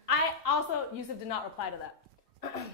I also Yusuf did not reply to that.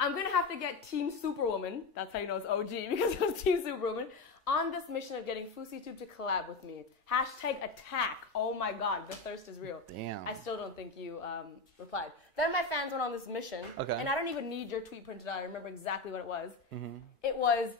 I'm gonna have to get Team Superwoman. That's how you know it's OG because it was Team Superwoman on this mission of getting FouseyTube to collab with me. Hashtag attack. Oh my god, the thirst is real. Damn. I still don't think you um, replied. Then my fans went on this mission. Okay. And I don't even need your tweet printed out. I remember exactly what it was. Mm-hmm. It was,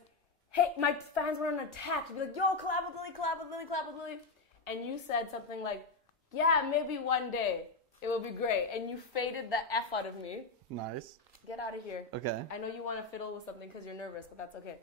hey, my fans went on attack to be like, yo, collab with Lilly, collab with Lilly, collab with Lilly. And you said something like, yeah, maybe one day it will be great. And you faded the F out of me. Nice. Get out of here. Okay. I know you want to fiddle with something because you're nervous, but that's okay.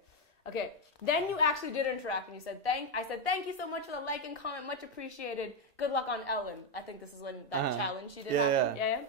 Okay. Then you actually did interact and you said thank. I said thank you so much for the like and comment, much appreciated. Good luck on Ellen. I think this is when that Uh-huh. challenge she did. Yeah, happen. yeah,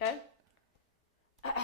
yeah. Okay.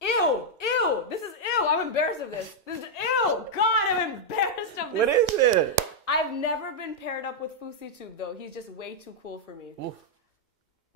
Ew, ew. This is ew. I'm embarrassed of this. This is ew. God, I'm embarrassed of this. What is it? I've never been paired up with FouseyTube though. He's just way too cool for me Oof.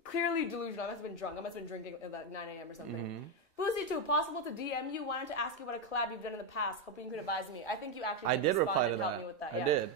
clearly delusional. I must have been drunk. I must have been drinking at like 9 a.m. or something. Mm-hmm. FouseyTube, possible to DM you. Wanted to ask you what a collab you've done in the past. Hoping you could advise me. I think you actually I did reply to that. Me with that. I yeah. did.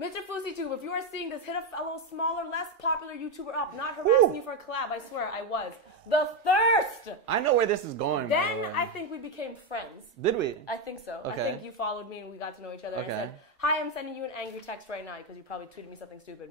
Mr. FouseyTube, if you are seeing this, hit a fellow smaller, less popular YouTuber up. Not harassing Woo. you for a collab. I swear, I was. The thirst. I know where this is going. the Then way. I think we became friends. did we? I think so. Okay. I think you followed me and we got to know each other. I Okay. said, "Hi, I'm sending you an angry text right now because you probably tweeted me something stupid."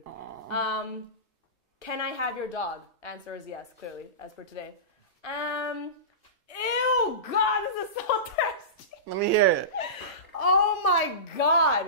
Um, can I have your dog? Answer is yes, clearly, as per today. Um, ew, God, this is so thirsty. Let me hear it. Oh my God.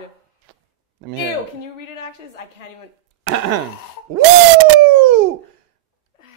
Let me hear Ew, it. can you read it? Actually, I can't even. Woo!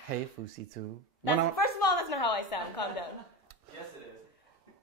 Hey, FouseyTube. That's, I'm- first of all, that's not how I sound. Calm down. Yes, it is.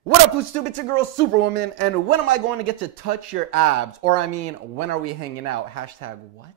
What up, who's stupid? It's your girl Superwoman. And when am I going to get to touch your abs? Or I mean, when are we hanging out? Hashtag what?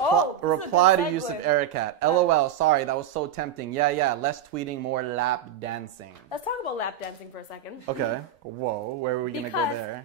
Oh, this is a reply to Yusuf segue. Ericat. LOL. Sorry, that was so tempting. Yeah, yeah. Less tweeting, more lap dancing. Let's talk about lap dancing for a second. Okay. Whoa. Where are we gonna go Because- there?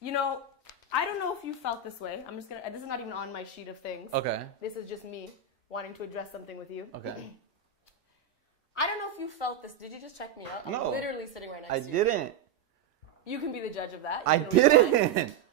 You know, I don't know if you felt this way. I'm just gonna. This is not even on my sheet of things. Okay. This is just me wanting to address something with you. Okay. I don't know if you felt this. Did you just check me out? I'm No. literally sitting right next I to you. I didn't. You can be the judge of that. You I didn't.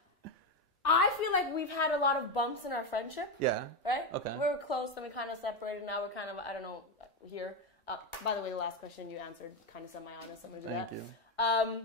I feel like we've had a lot of bumps in our friendship, Yeah. right? Okay. We were close, then we kind of separated. Now we're kind of, I don't know, here. Uh, by the way, the last question you answered kind of semi-honest. I'm gonna do Thank that. you. Um,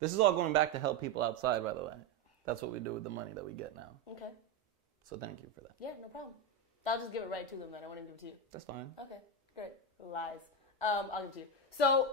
This is all going back to help people outside, by the way. That's what we do with the money that we get now. okay. So thank you for that. Yeah, no problem. I'll just give it right to them then. I want to give it to you. That's fine. Okay, great. Lies. Um, I'll give it to you. So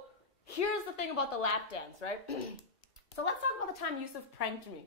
here's the thing about the lap dance, right? so let's talk about the time Yusuf pranked me.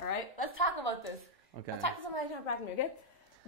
All right, let's talk about this. Okay. Let's talk to somebody who pranked me, okay?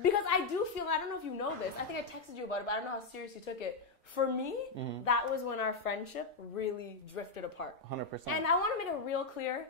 Because I do feel I don't know if you know this. I think I texted you about it, but I don't know how serious you took it. For me, Mm-hmm. that was when our friendship really drifted apart. 100%. And I want to make it real clear.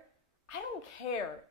I don't care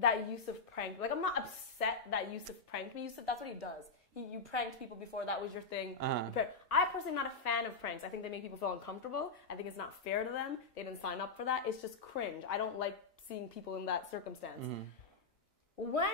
that Yusuf pranked. Like I'm not upset that Yusuf pranked me. Yusuf, that's what he does. He, you pranked people before. That was your thing. Uh-huh. I personally am not a fan of pranks. I think they make people feel uncomfortable. I think it's not fair to them. They didn't sign up for that. It's just cringe. I don't like seeing people in that circumstance. Mm-hmm. When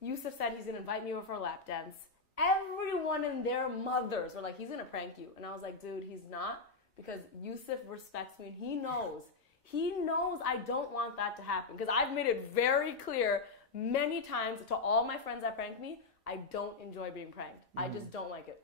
Yusuf said he's gonna invite me over for a lap dance, everyone and their mothers were like, he's gonna prank you. And I was like, dude, he's not because Yusuf respects me and he knows. He knows I don't want that to happen because I've made it very clear many times to all my friends that prank me, I don't enjoy being pranked. I mm. just don't like it.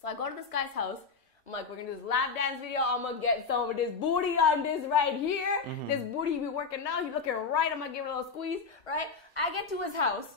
So I go to this guy's house. I'm like, we're gonna do this lap dance video. I'm gonna get some of this booty on this right here. Mm-hmm. This booty be working out. He looking right. I'm gonna give it a little squeeze, right? I get to his house,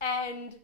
and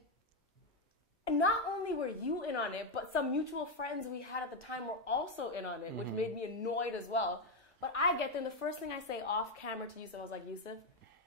not only were you in on it, but some mutual friends we had at the time were also in on it, which mm-hmm. made me annoyed as well. But I get there, and the first thing I say off camera to Yusuf, I was like, Yusuf,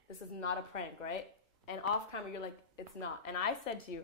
this is not a prank, right? And off camera, you're like, it's not. And I said to you,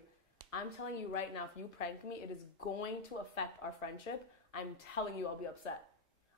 I'm telling you right now, if you prank me, it is going to affect our friendship. I'm telling you, I'll be upset.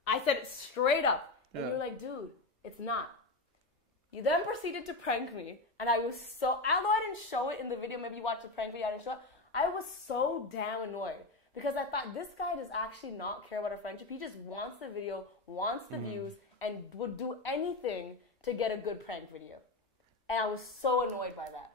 I said it straight up. And Yeah. you're like, dude, it's not. You then proceeded to prank me, and I was so, although I didn't show it in the video, maybe you watched the prank video, I didn't show it, I was so damn annoyed because I thought this guy does actually not care about our friendship. He just wants the video, wants the mm-hmm. views, and would do anything to get a good prank video. and I was so annoyed by that.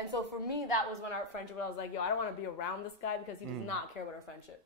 And so for me, that was when our friendship. I was like, yo, I don't want to be around this guy because he does mm. not care about our friendship.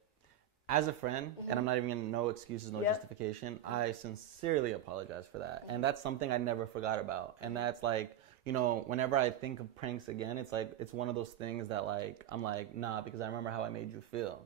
As a friend, and I'm not even gonna no excuses, no Yep. justification. I sincerely apologize for that, and that's something I never forgot about. And that's like, you know, whenever I think of pranks again, it's like it's one of those things that like I'm like, nah, because I remember how I made you feel.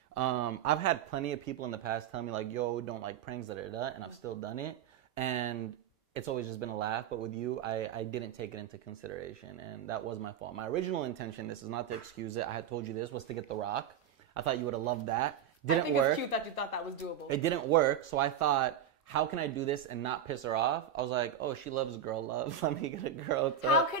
Um, I've had plenty of people in the past tell me like, yo, don't like pranks, da da da, and I've still done it, and it's always just been a laugh. But with you, I, I didn't take it into consideration, and that was my fault. My original intention, this is not to excuse it. I had told you this was to get the rock. I thought you would have loved that. Didn't I think work. it's cute that you thought that was doable. It didn't work, so I thought, how can I do this and not piss her off? I was like, oh, she loves girl love. Let me get a girl to. How can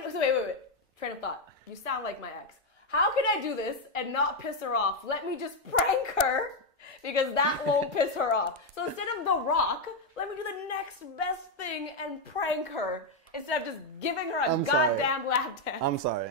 so wait, wait, wait. Train of thought. You sound like my ex. How can I do this and not piss her off? Let me just prank her because that won't piss her off. So instead of the rock, let me do the next best thing and prank her instead of just giving her a I'm sorry. goddamn lap dance. I'm sorry.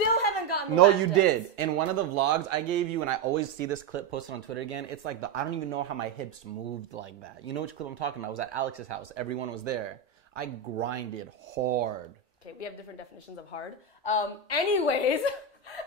Still haven't gotten No, lap you did. In one of the vlogs I gave you, and I always see this clip posted on Twitter again. It's like the I don't even know how my hips moved like that. You know which clip I'm talking about? I was at Alex's house. Everyone was there. I grinded hard. Okay, we have different definitions of hard. Um, anyways,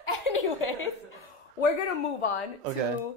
anyways, we're gonna move on Okay. to.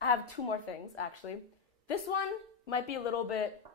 I have two more things actually. This one might be a little bit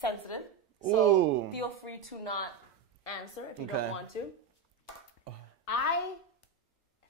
sensitive, so Ooh. feel free to not answer if you Okay. don't want to. I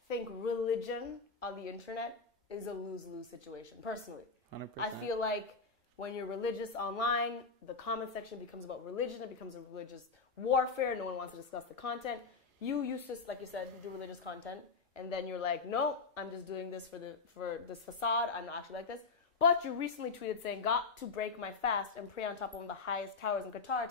think religion on the internet is a lose-lose situation. Personally, 100%. I feel like when you're religious online, the comment section becomes about religion. It becomes a religious warfare. No one wants to discuss the content. You used to, like you said, do religious content, and then you're like, no, I'm just doing this for the for this facade. I'm not actually like this. But you recently tweeted saying, "Got to break my fast and pray on top of one of the highest towers in Qatar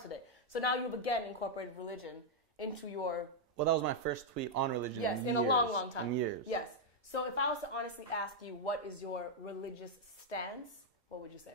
today." So now you've again incorporated religion into your Well, that was my first tweet on religion. yes in, in a long, years. long time. In years. Yes. So if I was to honestly ask you, what is your religious stance? What would you say?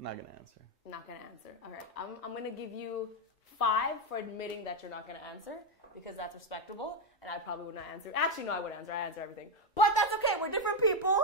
Not gonna answer. Not gonna answer. All right. I'm, I'm gonna give you five for admitting that you're not gonna answer because that's respectable, and I probably would not answer. Actually, no, I would answer. I answer everything, but that's okay. We're different people.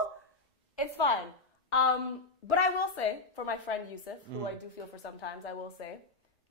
It's fine. Um, but I will say, for my friend Yusuf, who I do feel for sometimes, I will say,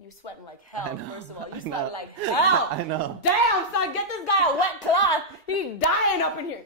you sweating like hell. First of all, you sweating like hell. I know. Damn, son, get this guy a wet cloth. He's dying up in here.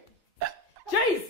Jeez.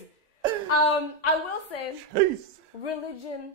Um, I will say, Peace. religion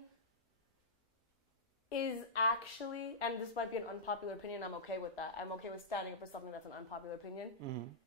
is actually, and this might be an unpopular opinion, I'm okay with that. I'm okay with standing up for something that's an unpopular opinion.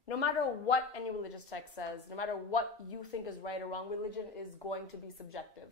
No matter what any religious text says, no matter what you think is right or wrong, religion is going to be subjective.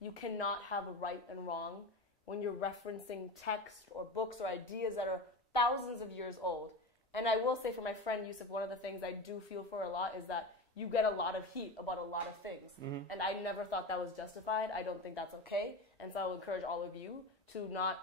You cannot have a right and wrong when you're referencing text or books or ideas that are thousands of years old. And I will say for my friend Yusuf, one of the things I do feel for a lot is that you get a lot of heat about a lot of things. And I never thought that was justified. I don't think that's okay. And so I will encourage all of you to not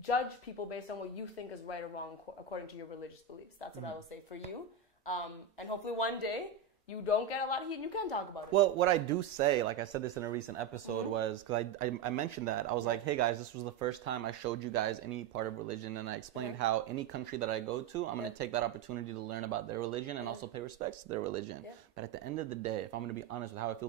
judge people based on what you think is right or wrong co- according to your religious beliefs. That's what I will say for you. Um, and hopefully one day you don't get a lot of heat and you can talk about it. Well, what I do say, like I said this in a recent episode, Mm-hmm. was because I, I, I mentioned that I was like, hey guys, this was the first time I showed you guys any part of religion, and I explained how any country that I go to, I'm going to take that opportunity to learn about their religion and also pay respects to their religion. Yeah. But at the end of the day, if I'm going to be honest with how I feel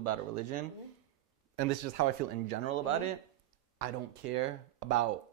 about a religion, Mm-hmm. and this is just how I feel in general about it, I don't care about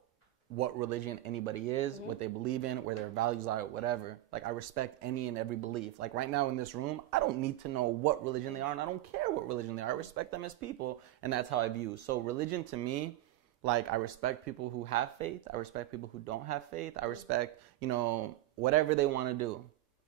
what religion anybody is, Mm-hmm. what they believe in, where their values are, whatever. Like I respect any and every belief. Like right now in this room, I don't need to know what religion they are, and I don't care what religion they are. I respect them as people, and that's how I view. So religion to me, like I respect people who have faith. I respect people who don't have faith. I respect, you know, whatever they want to do.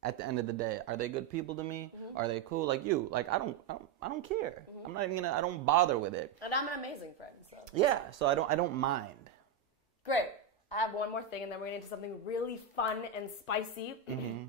At the end of the day, are they good people to me? Are they cool? Like you? Like I don't, I don't, I don't care. I'm not even gonna. I don't bother with it. and I'm an amazing friend, so. Yeah. So I don't, I don't mind. Great. I have one more thing, and then we're going to into something really fun and spicy. Mm-hmm.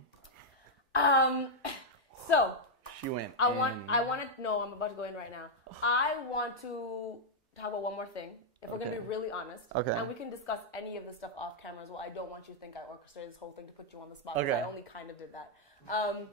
um, so She went. I want in. I want to know. I'm about to go in right now. I want to talk about one more thing. If we're gonna be really honest, Okay. and we can discuss any of the stuff off camera as well. I don't want you to think I orchestrated this whole thing to put you on the spot. Okay. I only kind of did that. Um,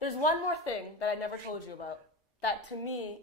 there's one more thing that I never told you about that to me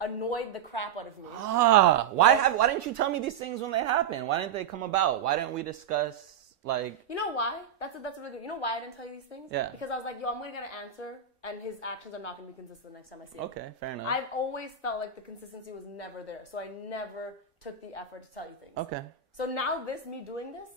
annoyed the crap out of me. Ah, why have? Why didn't you tell me these things when they happened? Why didn't they come about? Why didn't we discuss like? You know why? That's a, that's a really good. You know why I didn't tell you these things? Yeah. Because I was like, yo, I'm really gonna answer, and his actions are not gonna be consistent the next time I see him. Okay, fair enough. I've always felt like the consistency was never there, so I never took the effort to tell you things. okay. So now this, me doing this,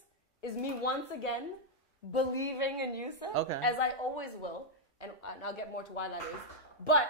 is me once again believing in Yusuf, Okay. as I always will, and, and I'll get more to why that is. But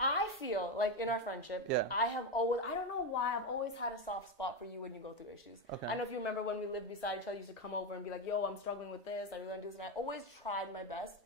I feel like in our friendship, Yeah. I have always, I don't know why, I've always had a soft spot for you when you go through issues. Okay. I don't know if you remember when we lived beside each other, you used to come over and be like, yo, I'm struggling with this, I really want to do this. And I always tried my best,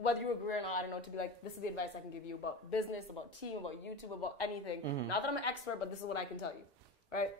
whether you agree or not, I don't know, to be like, this is the advice I can give you about business, about team, about YouTube, about anything. Mm-hmm. Not that I'm an expert, but this is what I can tell you, right?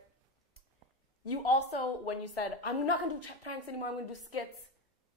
You also, when you said, I'm not going to do pranks anymore, I'm going to do skits,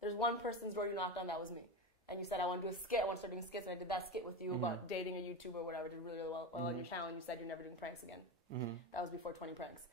there's one person's door you knocked on, that was me. And you said, I want to do a skit, I want to start doing skits, and I did that skit with you mm-hmm. about dating a YouTuber or whatever, did really, really well, well on your mm-hmm. channel, and you said you're never doing pranks again. Mm-hmm. That was before 20 pranks.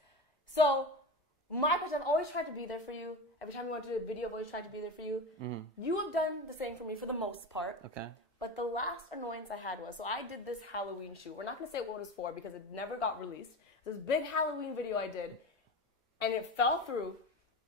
So, my question, I've always tried to be there for you. Every time you want to do a video, I've always tried to be there for you. You have done the same for me for the most part. Okay. But the last annoyance I had was so I did this Halloween shoot. We're not gonna say what it was for because it never got released. This big Halloween video I did, and it fell through.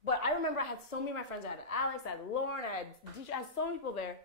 But I remember I had so many of my friends. I had Alex, I had Lauren, I had DJ, I had so many people there.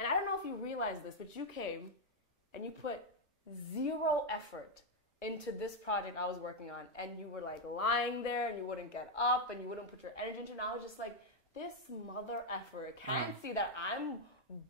And I don't know if you realize this, but you came and you put zero effort into this project I was working on, and you were like lying there, and you wouldn't get up, and you wouldn't put your energy into it. And I was just like, this mother effer can't hmm. see that I'm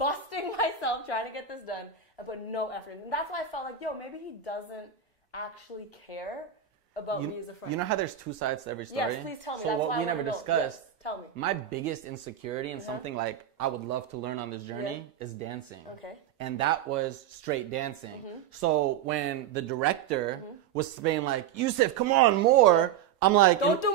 busting myself trying to get this done, and put no effort. And that's why I felt like, yo, maybe he doesn't actually care about me as a friend. you know how there's two sides to every story? Yes, please tell me. So That's what why we never discussed. Tell me. My biggest insecurity and Uh-huh. something like I would love to learn on this journey is dancing. Okay. And that was straight dancing. Mm-hmm. So when the director was saying like, Yusuf, come on, more, I'm like, Don't in- do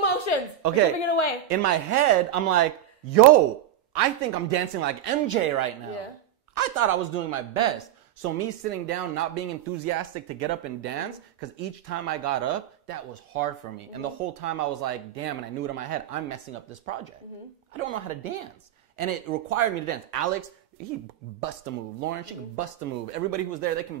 motions. Okay. giving it away. In my head, I'm like, yo, I think I'm dancing like MJ right now. Yeah. I thought I was doing my best. So me sitting down, not being enthusiastic to get up and dance, because each time I got up, that was hard for me. And the mm-hmm. whole time I was like, damn, and I knew it in my head, I'm messing up this project. Mm-hmm. I don't know how to dance. And it required me to dance. Alex, he bust a move. Lauren, she can mm-hmm. bust a move. Everybody who was there, they can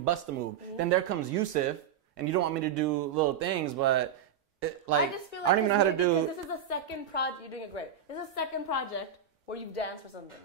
bust a move. Then there comes Yusuf, and you don't want me to do little things, but eh, it, like, I just feel like I don't even know how to do. This is the second project. You're doing it great. This is the second project where you've danced for something.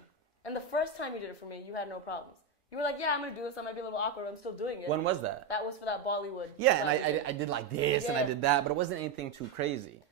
And the first time you did it for me, you had no problems. You were like, "Yeah, I'm gonna do this. I might be a little awkward. but I'm still doing it." When was that? that was for that Bollywood. Yeah, and I. I, I did like this and I did that, but it wasn't anything too crazy.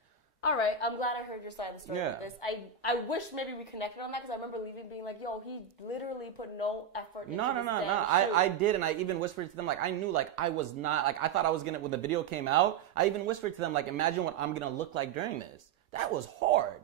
All right, I'm glad I heard your side of the story Yeah. with this. I I wish maybe we connected on that because I remember leaving being like, "Yo, he literally put no effort." into No, no, no, no. I, I did, and I even whispered to them like I knew like I was not like I thought I was gonna when the video came out. I even whispered to them like imagine what I'm gonna look like during this. That was hard.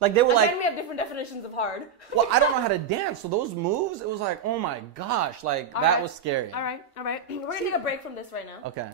Like they were Again, like, we have different definitions of hard. well, I don't know how to dance, so those moves, it was like, oh my gosh, like All that right. was scary. All right, all right. We're gonna take a break from this right now. Okay.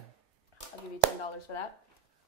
I'll give you ten dollars for that.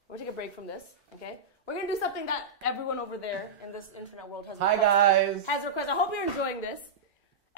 We're gonna take a break from this, okay? We're gonna do something that everyone over there in this internet world has Hi requested. guys. Has requested. I hope you're enjoying this.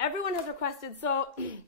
Everyone has requested. So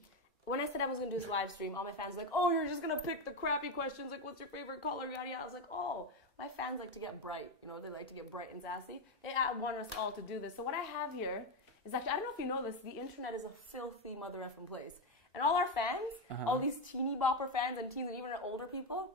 when I said I was gonna do this live stream, all my fans were like, "Oh, you're just gonna pick the crappy questions, like what's your favorite color?" Yada yada. I was like, "Oh, my fans like to get bright. You know, they like to get bright and sassy. They want us all to do this. So what I have here is actually I don't know if you know this. The internet is a filthy mother effing place, and all our fans, Uh-huh. all these teeny bopper fans and teens and even older people,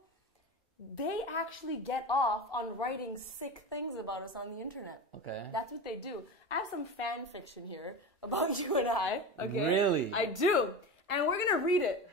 they actually get off on writing sick things about us on the internet. Okay. That's what they do. I have some fan fiction here about you and I. Okay. Really? I do. And we're gonna read it.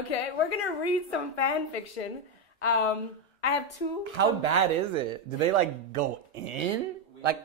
Okay? We're gonna read some fan fiction. Um, I have two. How bad is it? Do they like go in? Like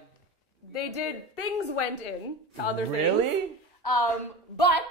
They did things went in to other things. really? Um, but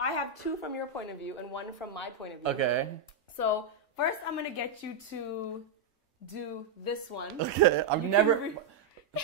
I have two from your point of view and one from my point of view. Okay. So first I'm gonna get you to do this one. Okay. I've You never.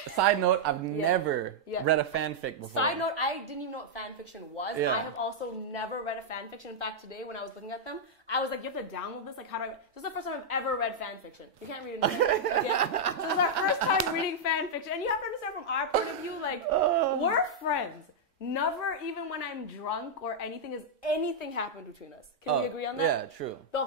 Side note: I've never Yeah. read a fanfic before. Side note, I didn't even know what fanfiction was. Yeah. I have also never read a fanfiction. In fact, today when I was looking at them, I was like, you have to download this? Like, how do I? This is the first time I've ever read fanfiction. You can't read it. yeah. So this is our first time reading fanfiction. And you have to understand from our point of view, like, um. we're friends. Never, even when I'm drunk or anything, has anything happened between us. Can we Oh, agree on that? Yeah, true. The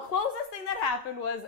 closest thing that happened was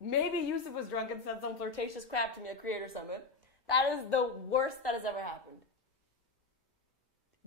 maybe Yusuf was drunk and said some flirtatious crap to me at Creator Summit. That is the worst that has ever happened.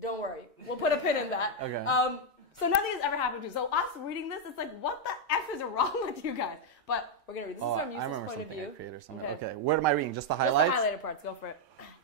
Don't worry. We'll put a pin in that. Okay. Um, so nothing has ever happened to you. So us reading this, it's like, what the F is wrong with you guys? But we're going to read. This Oh, is from I Yusuf's remember point of something view. at Creator Summit. Okay. Okay. What am I reading? Just the Just the highlights? highlighted parts. Go for it.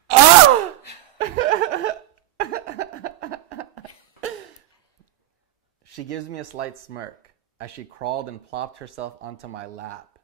She gives me a slight smirk as she crawled and plopped herself onto my lap.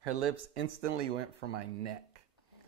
Her lips instantly went for my neck.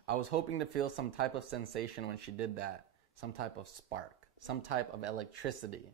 I was hoping to feel some type of sensation when she did that, some type of spark, some type of electricity,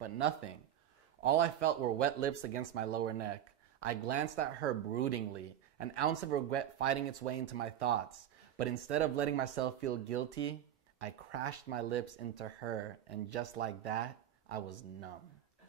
but nothing. All I felt were wet lips against my lower neck. I glanced at her broodingly, an ounce of regret fighting its way into my thoughts. But instead of letting myself feel guilty, I crashed my lips into her, and just like that, I was numb.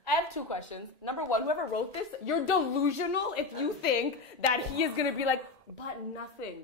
I have two questions. Number one, whoever wrote this, you're delusional if you think that he is gonna be like, but nothing.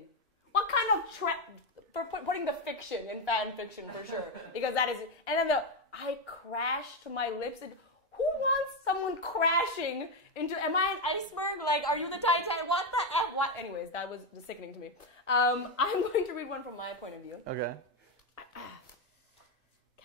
What kind of tra- for put, putting the fiction in fan fiction for sure, because that is. And then the I crashed my lips. And who wants someone crashing into? Am I an iceberg? Like, are you the Titanic? What the f? What? Anyways, that was just sickening to me. Um, I'm going to read one from my point of view. Okay.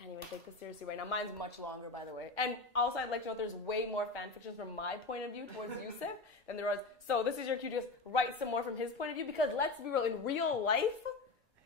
Can't even take this seriously right now. Mine's much longer, by the way. And also, I'd like to note there's way more fan fictions from my point of view towards Yusuf than there was. So this is your cue to just write some more from his point of view because let's be real, in real life,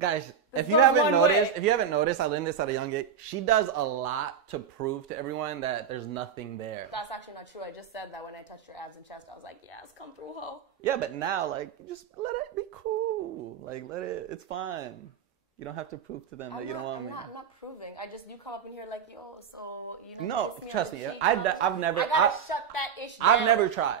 Guys, if you haven't noticed, way. if you haven't noticed, I learned this at a young age. She does a lot to prove to everyone that there's nothing there. that's actually not true. I just said that when I touched your abs and chest. I was like, yes, come through, ho. Yeah, but now, like, just let it be cool. Like, let it. It's fine. You don't have to prove to them that I'm, you not, don't want I'm, me. not, I'm not proving. I just you come up in here like, yo, so you know. No, kiss trust the me, I- huh? I've never- I gotta I- shut that ish down. I've never tried.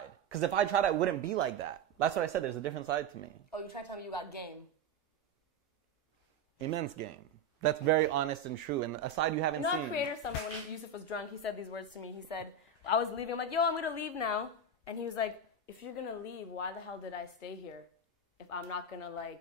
Because if I tried, I wouldn't be like that. That's what I said. There's a different side to me. Oh, you trying to tell me you got game? Immense game. That's very honest and true. And a side you haven't You know, seen. our creator summit when Yusuf was drunk, he said these words to me. He said, I was leaving. I'm like, yo, I'm gonna leave now. And he was like, if you're gonna leave, why the hell did I stay here? If I'm not gonna like,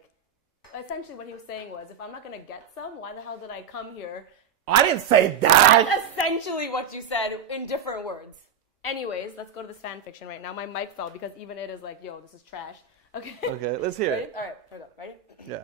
essentially what he was saying was, if I'm not gonna get some, why the hell did I come here? I didn't say that. That's essentially what you said in different words. Anyways, let's go to this fan fiction right now. My mic fell because even it is like, yo, this is trash. Okay. Okay, let's hear Ready? it. All right, here we go. Ready? Yeah.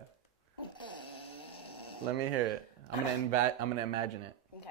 Let me hear it. I'm gonna inva- I'm gonna imagine it. Okay.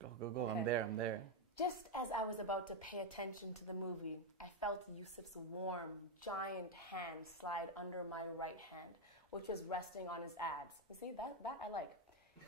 Go, go, go. I'm there. I'm there. Just as I was about to pay attention to the movie, I felt Yusuf's warm, giant hand slide under my right hand, which was resting on his abs. You see, that, that I like.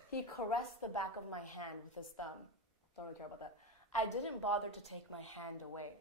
He caressed the back of my hand with his thumb. Don't really care about that. I didn't bother to take my hand away.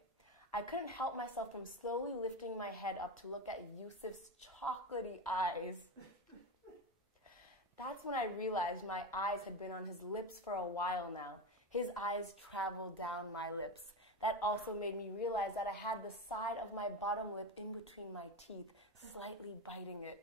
I couldn't help myself from slowly lifting my head up to look at Yusuf's chocolatey eyes. That's when I realized my eyes had been on his lips for a while now. His eyes traveled down my lips. That also made me realize that I had the side of my bottom lip in between my teeth, slightly biting it.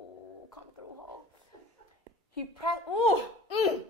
Ooh, come through, ho. He pressed. Ooh, mm.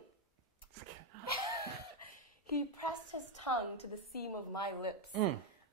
he pressed his tongue to the seam of my lips.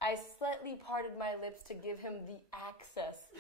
I slightly parted my lips to give him the access.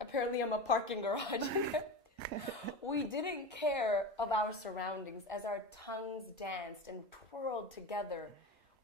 Apparently, I'm a parking garage. we didn't care of our surroundings as our tongues danced and twirled together.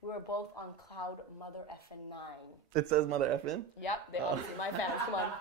We were both on cloud mother effing nine. It says mother effing. Yep, they all oh. see my fans. Come on.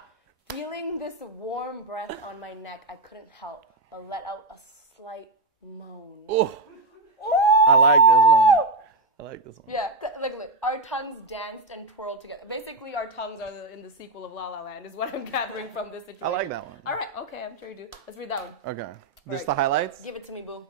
Feeling this warm breath on my neck, I couldn't help but let out a slight moan. Oh, Ooh! I like this one. I like this one. Yeah, c- look, look, our tongues danced and twirled together. Basically, our tongues are the, in the sequel of La La Land, is what I'm gathering from this situation. I like that one. All right, okay, I'm sure you do. Let's read that one. Okay. Just Right. the highlights. Give it to me, boo.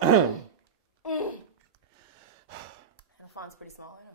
mm. The font's pretty small, I know.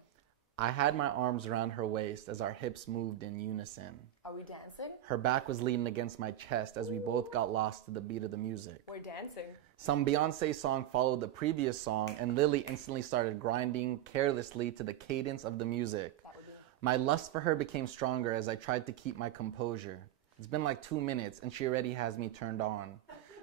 I had my arms around her waist as our hips moved in unison. Are we dancing? Her back was leaning against my chest as we both got lost to the beat of the music. We're dancing. Some Beyonce song followed the previous song, and Lilly instantly started grinding carelessly to the cadence of the music. That would be. My lust for her became stronger as I tried to keep my composure. It's been like two minutes, and she already has me turned on.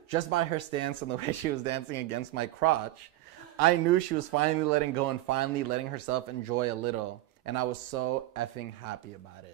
Just by her stance and the way she was dancing against my crotch, I knew she was finally letting go and finally letting herself enjoy a little. And I was so effing happy about it.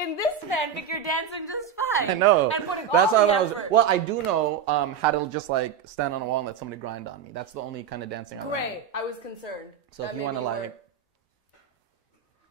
In this fanfic, you're dancing just fine. I know. That's why I was. Well, I do know um, how to just like stand on a wall and let somebody grind on me. That's the only kind of dancing I know. Great. I was concerned. So if you want to like.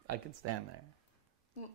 I can stand there.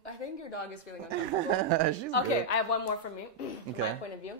I think your dog is feeling uncomfortable. She's Okay, good. I have one more from me, from my point of view.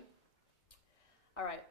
All right.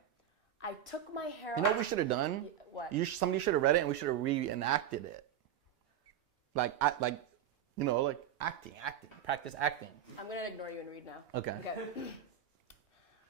I took my hair You know what we should have done? what? You sh- somebody should have read it and we should have reenacted it. Like, act, like, you know, like acting, acting, practice acting. I'm going to ignore you and read now. Okay. Okay.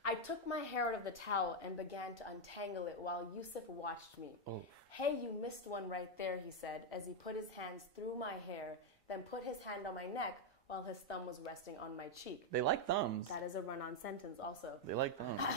I took my hair out of the towel and began to untangle it while Yusuf watched me. Oh. Hey, you missed one right there, he said, as he put his hands through my hair, then put his hand on my neck while his thumb was resting on my cheek. They like thumbs. That is a run on sentence, also. They like thumbs.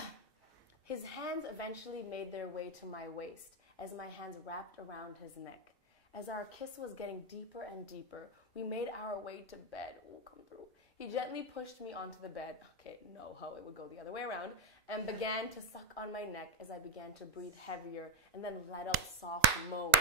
His hands eventually made their way to my waist as my hands wrapped around his neck. As our kiss was getting deeper and deeper, we made our way to bed. Oh, come through. He gently pushed me onto the bed. Okay, no, how it would go the other way around, and began to suck on my neck as I began to breathe heavier and then let out soft moans.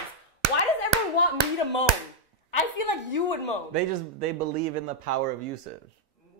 Why does everyone want me to moan? I feel like you would moan. They just they believe in the power of usage,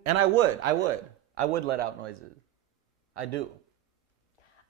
and I would, I would, I would let out noises. I do.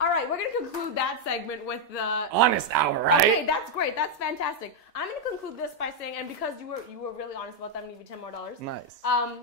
All right, we're gonna conclude that segment with the Honest hour, right? Okay, that's great. That's fantastic. I'm gonna conclude this by saying, and because you were you were really honest about that, I'm gonna give you ten more dollars. Nice. Um,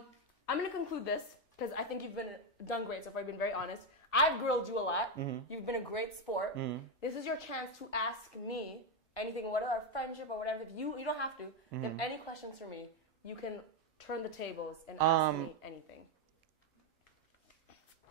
I'm gonna conclude this because I think you've been done great so far. You've been very honest. I've grilled you a lot. Mm-hmm. You've been a great sport. This is your chance to ask me anything, whatever our friendship or whatever. If you you don't have to. If you have any questions for me, you can turn the tables and ask Mm-hmm. Um, me anything.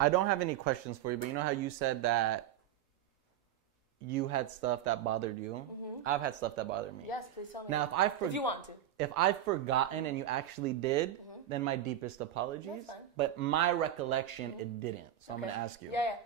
I don't have any questions for you, but you know how you said that you had stuff that bothered you? Mm-hmm. I've had stuff that bothered me. Yes, please tell me. Now, if I for- if you want to. if I've forgotten and you actually did, mm-hmm. then my deepest apologies. Mm-hmm. But my recollection, it mm-hmm. didn't. So I'm gonna ask you. Yeah, yeah.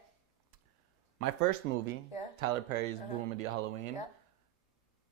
My first movie, Yeah. Tyler Perry's uh-huh. Boom Madea Halloween, Yeah.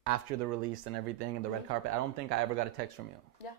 after the release and everything and the red carpet, I don't think I ever got a text from you. Yeah.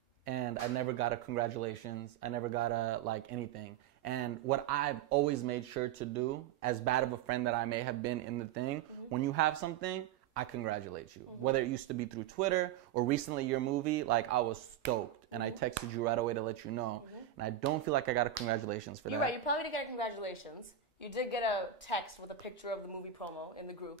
and I never got a congratulations. I never got a like anything. And what I've always made sure to do, as bad of a friend that I may have been in the thing, when you have something, I congratulate you. Whether it used to be through Twitter or recently your movie, like I was stoked and I texted you right away to let you know. And I don't feel like I got a congratulations for that. You're right. You probably didn't get a congratulations. You did get a text with a picture of the movie promo in the group,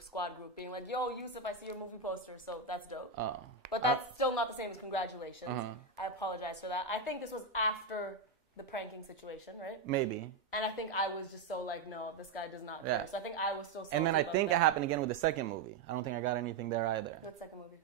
squad group, being like, "Yo, Yusuf, I see your movie poster." So that's dope. Oh. But I- that's still not the same as congratulations. Uh-huh. I apologize for that. I think this was after the pranking situation, right? maybe. And I think I was just so like, no, this guy does not Yeah. care. So I think I was still. And then I think that. it happened again with the second movie. I don't think I got anything there either. What second movie?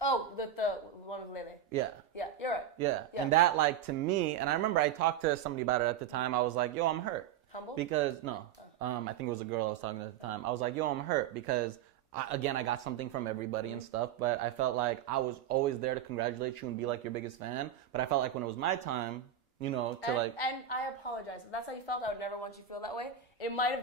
Oh, the the one with Lele. Yeah. Yeah, you're right. Yeah. Yeah. And that like to me, and I remember I talked to somebody about it at the time. I was like, "Yo, I'm hurt." Humble. Because no, um, I think it was a girl I was talking to at the time. I was like, "Yo, I'm hurt," because I, again, I got something from everybody and stuff, but I felt like I was always there to congratulate you and be like your biggest fan. But I felt like when it was my time, you know, to and, like, and I apologize. If that's how you felt, I would never want you to feel that way. It might have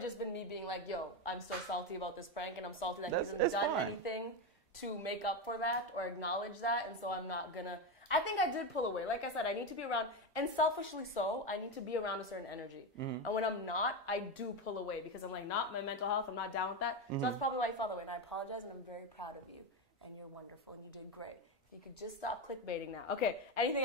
just been me being like, "Yo, I'm so salty about this prank, and I'm salty that That's- he hasn't it's done fine. anything to make up for that or acknowledge that." And so I'm not gonna. I think I did pull away. Like I said, I need to be around, and selfishly so, I need to be around a certain energy. Mm-hmm. And when I'm not, I do pull away because I'm like, not my mental health. I'm not down with that. Mm-hmm. So that's probably why you felt that way. And I apologize, and I'm very proud of you. And you're wonderful, and you did great. If you could just stop clickbaiting now. Okay. Anything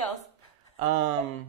else? um,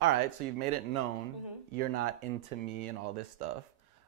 all right, so you've made it known Mm-hmm. you're not into me and all this stuff.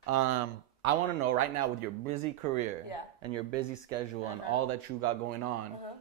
Um, I want to know right now with your busy career Yeah. and your busy schedule and Uh-huh. all that you got going on. Uh-huh.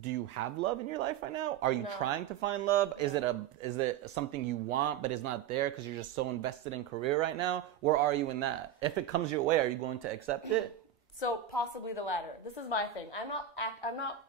do you have love in your life right now? Are you No. trying to find love? Is it a is it something you want but is not there because you're just so invested in career right now? Where are you in that? If it comes your way, are you going to accept it? So possibly the latter. This is my thing. I'm not act, I'm not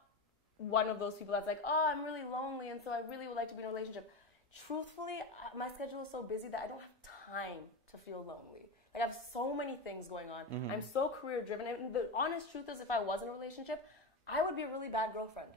one of those people that's like, oh, I'm really lonely, and so I really would like to be in a relationship. Truthfully, uh, my schedule is so busy that I don't have time to feel lonely. Like I have so many things going on. Mm-hmm. I'm so career driven, and the honest truth is, if I was in a relationship, I would be a really bad girlfriend.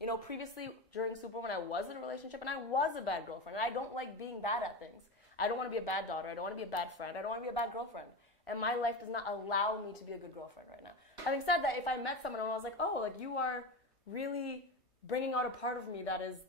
You know, previously during Super, when I was in a relationship, and I was a bad girlfriend, and I don't like being bad at things. I don't want to be a bad daughter. I don't want to be a bad friend. I don't want to be a bad girlfriend. And my life does not allow me to be a good girlfriend right now. Having said that, if I met someone and I was like, oh, like you are really bringing out a part of me that is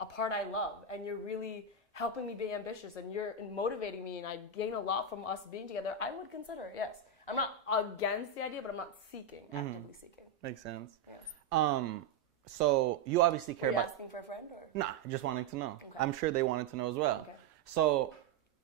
a part I love, and you're really helping me be ambitious, and you're motivating me, and I gain a lot from us being together, I would consider it, yes. I'm not against the idea, but I'm not seeking, actively seeking. Makes sense. Yeah. Um, so you obviously care Are you about. asking for a friend or? Nah, just wanting to know. I'm sure they wanted to know as well. Okay. So,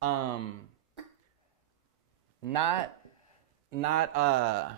um, not, not, uh,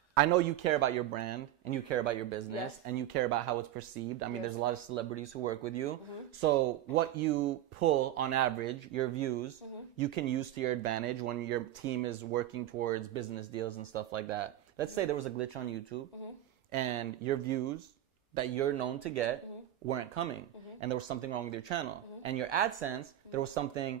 I know you care about your brand and you care about your business Yes. and you care about how it's perceived. I mean, Yes. there's a lot of celebrities who work with you. Mm-hmm. So, what you pull on average, your views, Mm-hmm. you can use to your advantage when your team is working towards business deals and stuff like that. Let's say there was a glitch on YouTube Mm-hmm. and your views that you're known to get Mm-hmm. weren't coming and there was something wrong with your channel and your AdSense there was something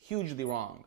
hugely wrong.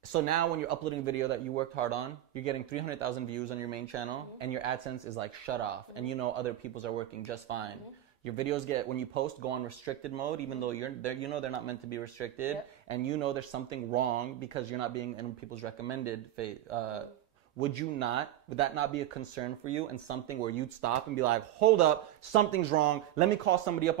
Mm-hmm. So now when you're uploading a video that you worked hard on, you're getting 300,000 views on your main channel Mm-hmm. and your AdSense is like shut off and you know other people's are working just fine. Your videos get when you post go on restricted mode, even though you're there. You know they're not meant to be restricted, Yep. and you know there's something wrong because you're not being in people's recommended. fa- Uh, would you not? Would that not be a concern for you and something where you'd stop and be like, hold up, something's wrong. Let me call somebody up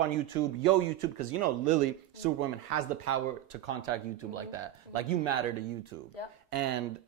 on YouTube. Yo, YouTube, because you know Lilly Superwoman has the power to contact YouTube like that. Like you matter to YouTube, Yep. and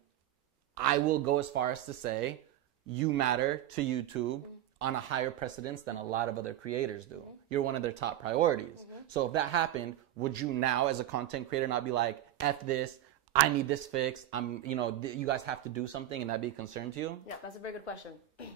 I will go as far as to say you matter to YouTube mm-hmm. on a higher precedence than a lot of other creators do. You're one of their top priorities. Mm-hmm. So if that happened, would you now as a content creator not be like, F this, I need this fixed, I'm, you know, you guys have to do something and that be a concern to you? Yeah, that's a very good question.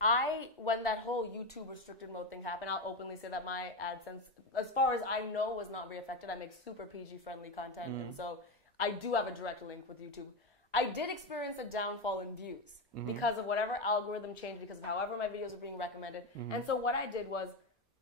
I, when that whole YouTube restricted mode thing happened, I'll openly say that my AdSense, as far as I know, was not very affected. I make super PG friendly content, and mm. so I do have a direct link with YouTube. I did experience a downfall in views mm-hmm. because of whatever algorithm changed, because of however my videos were being recommended. Mm-hmm. And so what I did was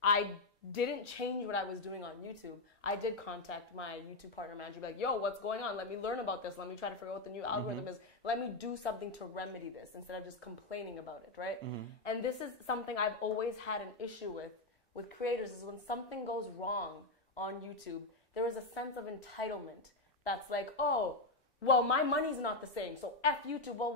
I didn't change what I was doing on YouTube. I did contact my YouTube partner manager, be like, yo, what's going on? Let me learn about this. Let me try to figure out what the new mm-hmm. algorithm is. Let me do something to remedy this instead of just complaining about it, right? Mm-hmm. And this is something I've always had an issue with with creators is when something goes wrong on YouTube, there is a sense of entitlement that's like, oh, well, my money's not the same, so F YouTube. Well,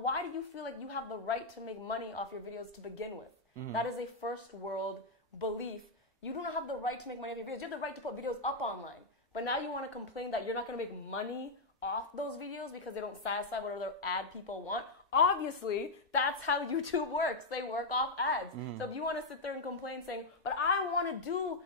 why do you feel like you have the right to make money off your videos to begin with? Mm-hmm. That is a first world belief. You don't have the right to make money off your videos. You have the right to put videos up online. But now you want to complain that you're not going to make money off those videos because they don't satisfy whatever ad people want. Obviously, that's how YouTube works. They work off ads. Mm-hmm. So if you want to sit there and complain saying, but I want to do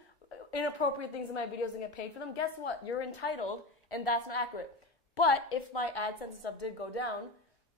inappropriate things in my videos and get paid for them, guess what? You're entitled, and that's not accurate. But if my AdSense and stuff did go down,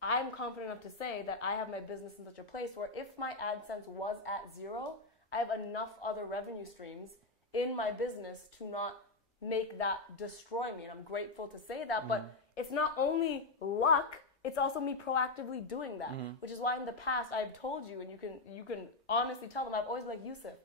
I'm confident enough to say that I have my business in such a place where if my AdSense was at zero, I have enough other revenue streams in my business to not make that destroy me. And I'm grateful to say that. But mm-hmm. it's not only luck, it's also me proactively doing that. Mm-hmm. Which is why in the past I've told you, and you can you can honestly tell them, I've always been like Yusuf,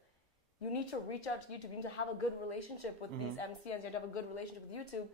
you need to reach out to YouTube. You need to have a good relationship with these mm-hmm. MCNs. You have to have a good relationship with YouTube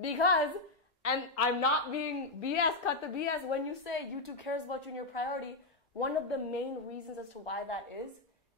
because, and I'm not being BS, cut the BS, when you say YouTube cares about you and your priority, one of the main reasons as to why that is,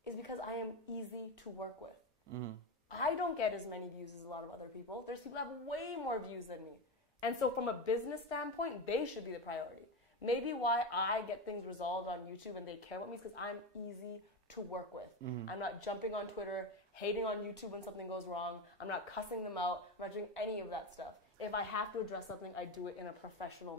is because I am easy to work with. Mm-hmm. I don't get as many views as a lot of other people. There's people that have way more views than me. And so, from a business standpoint, they should be the priority. Maybe why I get things resolved on YouTube and they care about me is because I'm easy to work with. Mm-hmm. I'm not jumping on Twitter, hating on YouTube when something goes wrong. I'm not cussing them out. I'm not doing any of that stuff. If I have to address something, I do it in a professional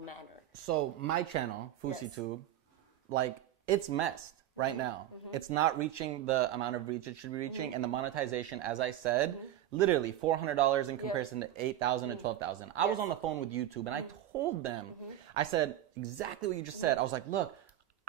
manner. So my channel, Yes. FouseyTube, like it's messed right now. Mm-hmm. It's not reaching the amount of reach it should be reaching, mm. and the monetization, as I said, mm-hmm. literally four hundred dollars in comparison to eight thousand to mm. twelve thousand. I was on the phone with YouTube, and I mm-hmm. told them, I said exactly what you just said. I was like, look.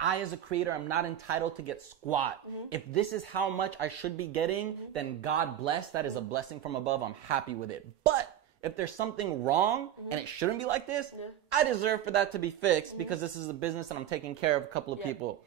I, as a creator, I'm not entitled to get squat. If this is how much I should be getting, then God bless. That is a blessing from above. I'm happy with it. But if there's something wrong and it shouldn't be like this, I deserve for that to be fixed because this is a business and I'm taking care of a couple of Yeah. people.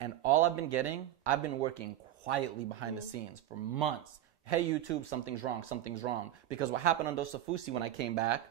And all I've been getting, I've been working quietly behind the mm-hmm. scenes for months. Hey, YouTube, something's wrong, something's wrong. Because what happened on DOSEofFOUSEY when I came back,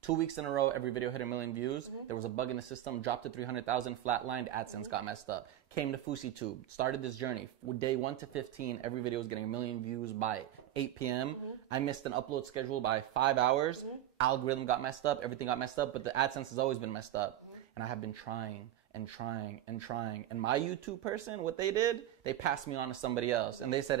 two weeks in a row, every video hit a million views. Mm-hmm. There was a bug in the system, dropped to 300,000, flatlined, AdSense mm-hmm. got messed up. Came to FouseyTube, started this journey. Day 1 to 15, every video was getting a million views by 8 p.m. I missed an upload schedule by five hours. Algorithm got messed up, everything got messed up, but the AdSense has always been messed up. And I have been trying and trying and trying. And my YouTube person, what they did, they passed me on to somebody else. And they said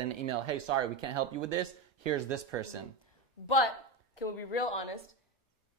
in an email, hey, sorry, we can't help you with this. Here's this person. But can we be real honest?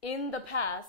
In the past,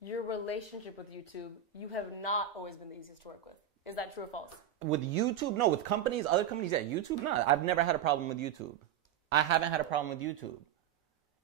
your relationship with YouTube, you have not always been the easiest to work with. Is that true or false? With YouTube, no. With companies, other companies, yeah. YouTube, no. I've never had a problem with YouTube. I haven't had a problem with YouTube.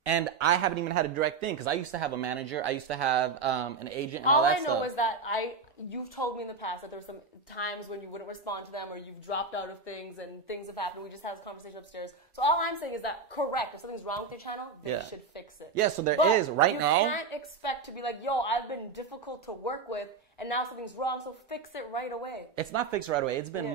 And I haven't even had a direct thing because I used to have a manager. I used to have um, an agent and all, All that I know stuff. is that I you've told me in the past that there were some times when you wouldn't respond to them or you've dropped out of things and things have happened. We just had this conversation upstairs. So all I'm saying is that correct. If something's wrong with your channel, they Yeah. should fix it. Yeah, so there But is, right you now- You can't expect to be like, yo, I've been difficult to work with, and now something's wrong, so fix it right away. it's not fixed right away. It's been Yeah.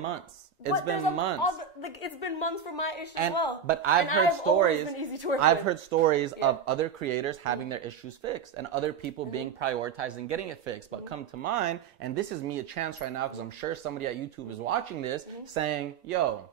months. It's But been a- months. the- like, it's been months for my issue and as well. but I've And heard stories. been easy to work I've with. heard stories Yeah. of other creators having their issues fixed and other people mm-hmm. being prioritized and getting it fixed. But mm-hmm. come to mine, and this is me a chance right now because I'm sure somebody at YouTube is watching this, mm-hmm. saying, "Yo,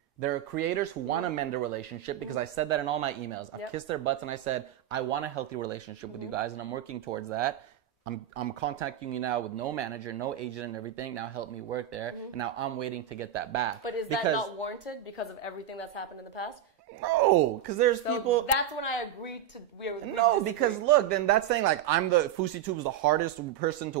There are creators who want to mend a relationship because I said that in all my emails. I've Yep. kissed their butts and I said, I want a healthy relationship with you mm-hmm. guys and I'm working towards that. I'm, I'm contacting you now with no manager, no agent and everything. Now help me work there. Mm-hmm. And now I'm waiting to get that back. But is that not warranted because of everything that's happened in the past? No, because there's So people. that's when I agreed to. We were No, because look, then that's saying like I'm the FouseyTube's the hardest person to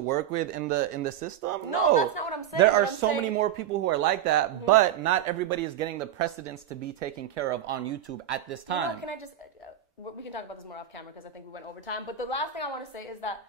work with in the in the system. No, that's not what I'm saying. There are I'm so many more people who are like that, but not everybody is getting the precedence to be taken care of on YouTube at this You know, time. can I just? Uh, uh, we can talk about this more off camera because I think we went over time. But the last thing I want to say is that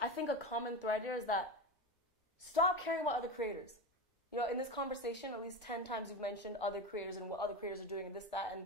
I think a common thread here is that stop caring about other creators. You know, in this conversation, at least ten times you've mentioned other creators and what other creators are doing and this, that, and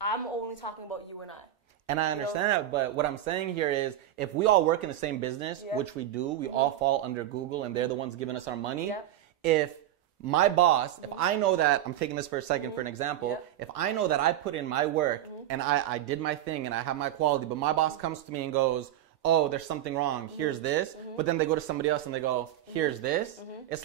I'm only talking about you and I. And I understand that, but what I'm saying here is if we all work in the same business, Yeah. which we do, we all fall under Google and they're the ones giving us our money. Yeah. If my boss, if I know that, I'm taking this for a 2nd for an example, Mm-hmm. Yeah. if I know that I put in my work Mm-hmm. and I, I did my thing and I have my quality, but my boss comes to me and goes, oh, there's something wrong, Mm-hmm. here's this, but then they go to somebody else and they go, here's this, Mm-hmm. it's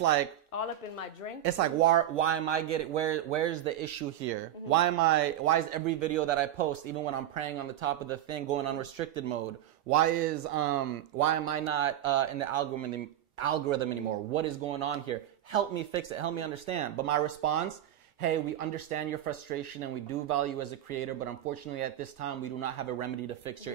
like, All up in my drink. it's like why why am I getting where where's the issue here? Mm-hmm. Why am I why is every video that I post even when I'm praying on the top of the thing going on restricted mode? Why is um why am I not uh, in the algorithm The algorithm anymore? What is going on here? Help me fix it. Help me understand. But my response. Hey, we understand your frustration and we do value you as a creator, but unfortunately at this time we do not have a remedy to fix your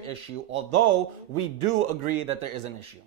issue. Although we do agree that there is an issue.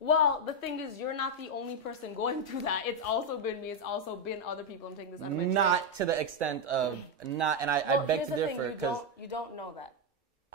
Well, the thing is, you're not the only person going through that. It's also been me. It's also been other people. I'm taking this out of my. Not to the extent of not, and I, Well, I beg to differ because don't, you don't know that.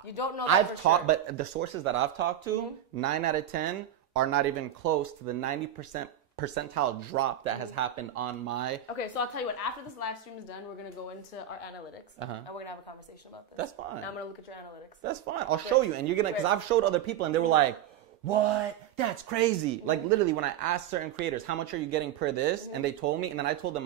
You don't know that I've talked, sure. but the sources that I've talked to, Mm-hmm. nine out of ten are not even close to the ninety percent percentile drop that has happened on my. Okay, so I'll tell you what. After this live stream is done, we're gonna go into our analytics, and we're gonna have a conversation about this. Uh-huh. That's fine. And I'm gonna look at your analytics. That's fine. I'll show you, and you're gonna because I've showed other people, and they were like, "What? That's crazy!" Like literally, when I asked certain creators, "How much are you getting per this?" and they told me, and then I told them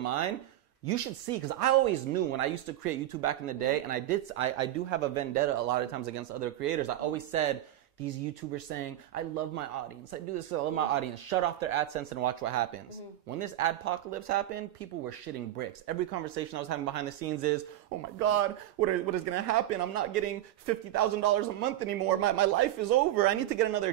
mine. You should see because I always knew when I used to create YouTube back in the day, and I did. I, I do have a vendetta a lot of times against other creators. I always said these YouTubers saying, "I love my audience. I do this. I love my audience." Shut off their AdSense and watch what happens. Mm-hmm. When this adpocalypse happened, people were shitting bricks. Every conversation I was having behind the scenes is, "Oh my God, what is, what is going to happen? I'm not getting fifty thousand dollars a month anymore. My my life is over. I need to get another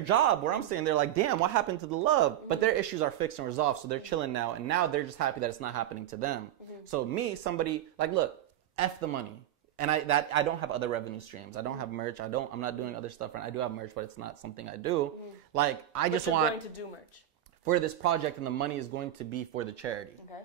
job." Where I'm saying they're like, "Damn, what happened to the love?" Mm-hmm. But their issues are fixed and resolved, so they're chilling now. And now they're just happy that it's not happening to them. Mm-hmm. So me, somebody like, look, f the money and I that I don't have other revenue streams. I don't have merch. I don't. I'm not doing other stuff. I do have merch, but it's not something I do. Mm. Like I But just you're want going to do merch. for this project, and the money is going to be for the charity. Okay.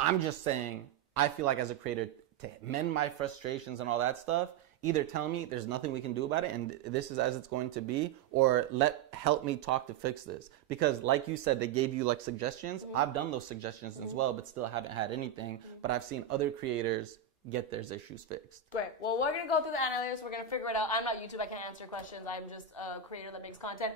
I'm just saying. I feel like as a creator, to mend my frustrations and all that stuff, either tell me there's nothing we can do about it, and this is as it's going to be, or let help me talk to fix this. Because like you said, they gave you like suggestions. Mm-hmm. I've done those suggestions as mm-hmm. well, but still haven't had anything. Mm-hmm. But I've seen other creators get their issues fixed. Great. Well, we're gonna go through the analytics. We're gonna figure it out. I'm not YouTube. I can't answer questions. I'm just a creator that makes content.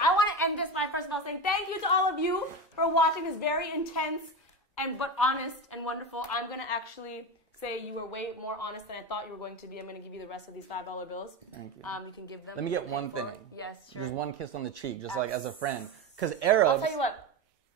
I want to end this by first of all saying thank you to all of you for watching this very intense and but honest and wonderful. I'm gonna actually say you were way more honest than I thought you were going to be. I'm gonna give you the rest of these five dollar bills. Thank you. Um, you can give them. Let me get one thing. Yes, sure. Just one kiss on the cheek, just like as a friend. Because Arabs. I'll tell you what.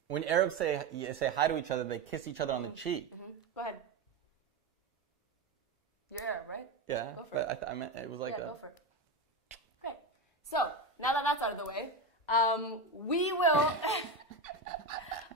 when Arabs say say hi to each other, they kiss each other on the cheek. Go ahead. Right? Yeah, Go for but it. I, th- I meant it was like yeah, go for it. Okay. So now that that's out of the way, um, we will.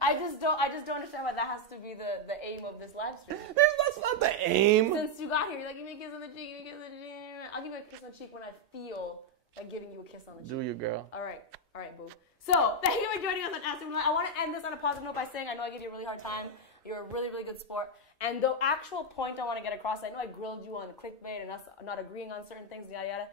I just don't. I just don't understand why that has to be the the aim of this live stream. There's, that's not the aim. Since you got here, you're like, give me a kiss on the cheek, give me a kiss on the cheek. I'll give you a kiss on the cheek when I feel like giving you a kiss on the cheek. Do you, girl? All right, all right, boo. So thank you for joining us on Ask Everyone. I want to end this on a positive note by saying I know I gave you a really hard time. You're a really, really good sport. And the actual point I want to get across, I know I grilled you on the clickbait and us not agreeing on certain things, yada yada.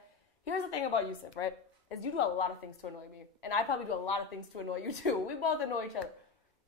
Here's the thing about Yusuf, right? Is you do a lot of things to annoy me, and I probably do a lot of things to annoy you too. We both annoy each other.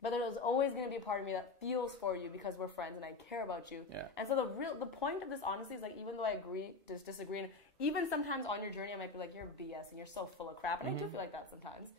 But there's always going to be a part of me that feels for you because we're friends and I care about you. Yeah. And so the real, the point of this honestly is like, even though I agree, dis- disagree, and even sometimes on your journey, I might be like, you're BS and you're so full of crap, and I Mm-hmm. do feel like that sometimes.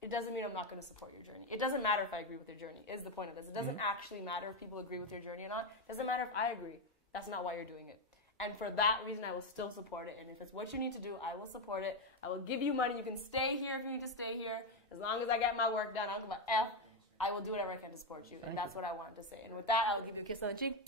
It doesn't mean I'm not going to support your journey. It doesn't matter if I agree with your journey. Is the point of this? It doesn't Mm-hmm. actually matter if people agree with your journey or not. It doesn't matter if I agree. That's not why you're doing it. And for that reason, I will still support it. And if it's what you need to do, I will support it. I will give you money. You can stay here if you need to stay here. As long as I get my work done, I don't give a F. I will do whatever I can to support you. and Thank that's what I wanted to say. And with that, I will give you a kiss on the cheek.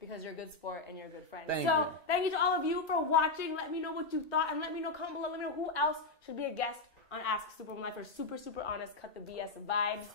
because you're a good sport and you're a good friend. Thank so you. thank you to all of you for watching. Let me know what you thought and let me know comment below. Let me know who else should be a guest on Ask Superwoman Live for super super honest, cut the BS vibes.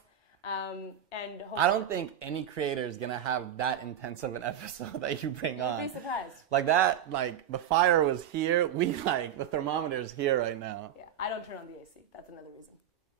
Um, and I don't think any creator is gonna have that intense of an episode that you bring on. be surprised. Like that, like the fire was here. We like the thermometer's here right now. Yeah, I don't turn on the AC. That's another reason.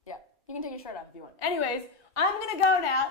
Yeah, you can take your shirt off if you want. Anyways, I'm gonna go now.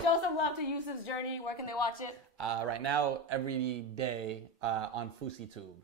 Show some love to Yusuf's journey. Where can they watch it? Uh, right now, every day uh, on FouseyTube,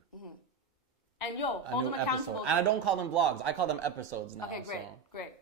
And yo, hold them episode. accountable. And I don't call them vlogs. I call them episodes now. Okay, great, so. great.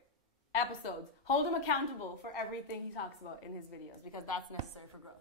Episodes. Hold him accountable for everything he talks about in his videos because that's necessary for growth.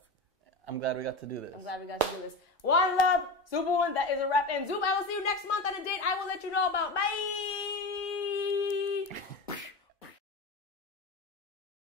I'm glad we got to do this. I'm glad we got to do this. One love, Superwoman. That is a wrap. And Zoom, I will see you next month on a date I will let you know about. Bye.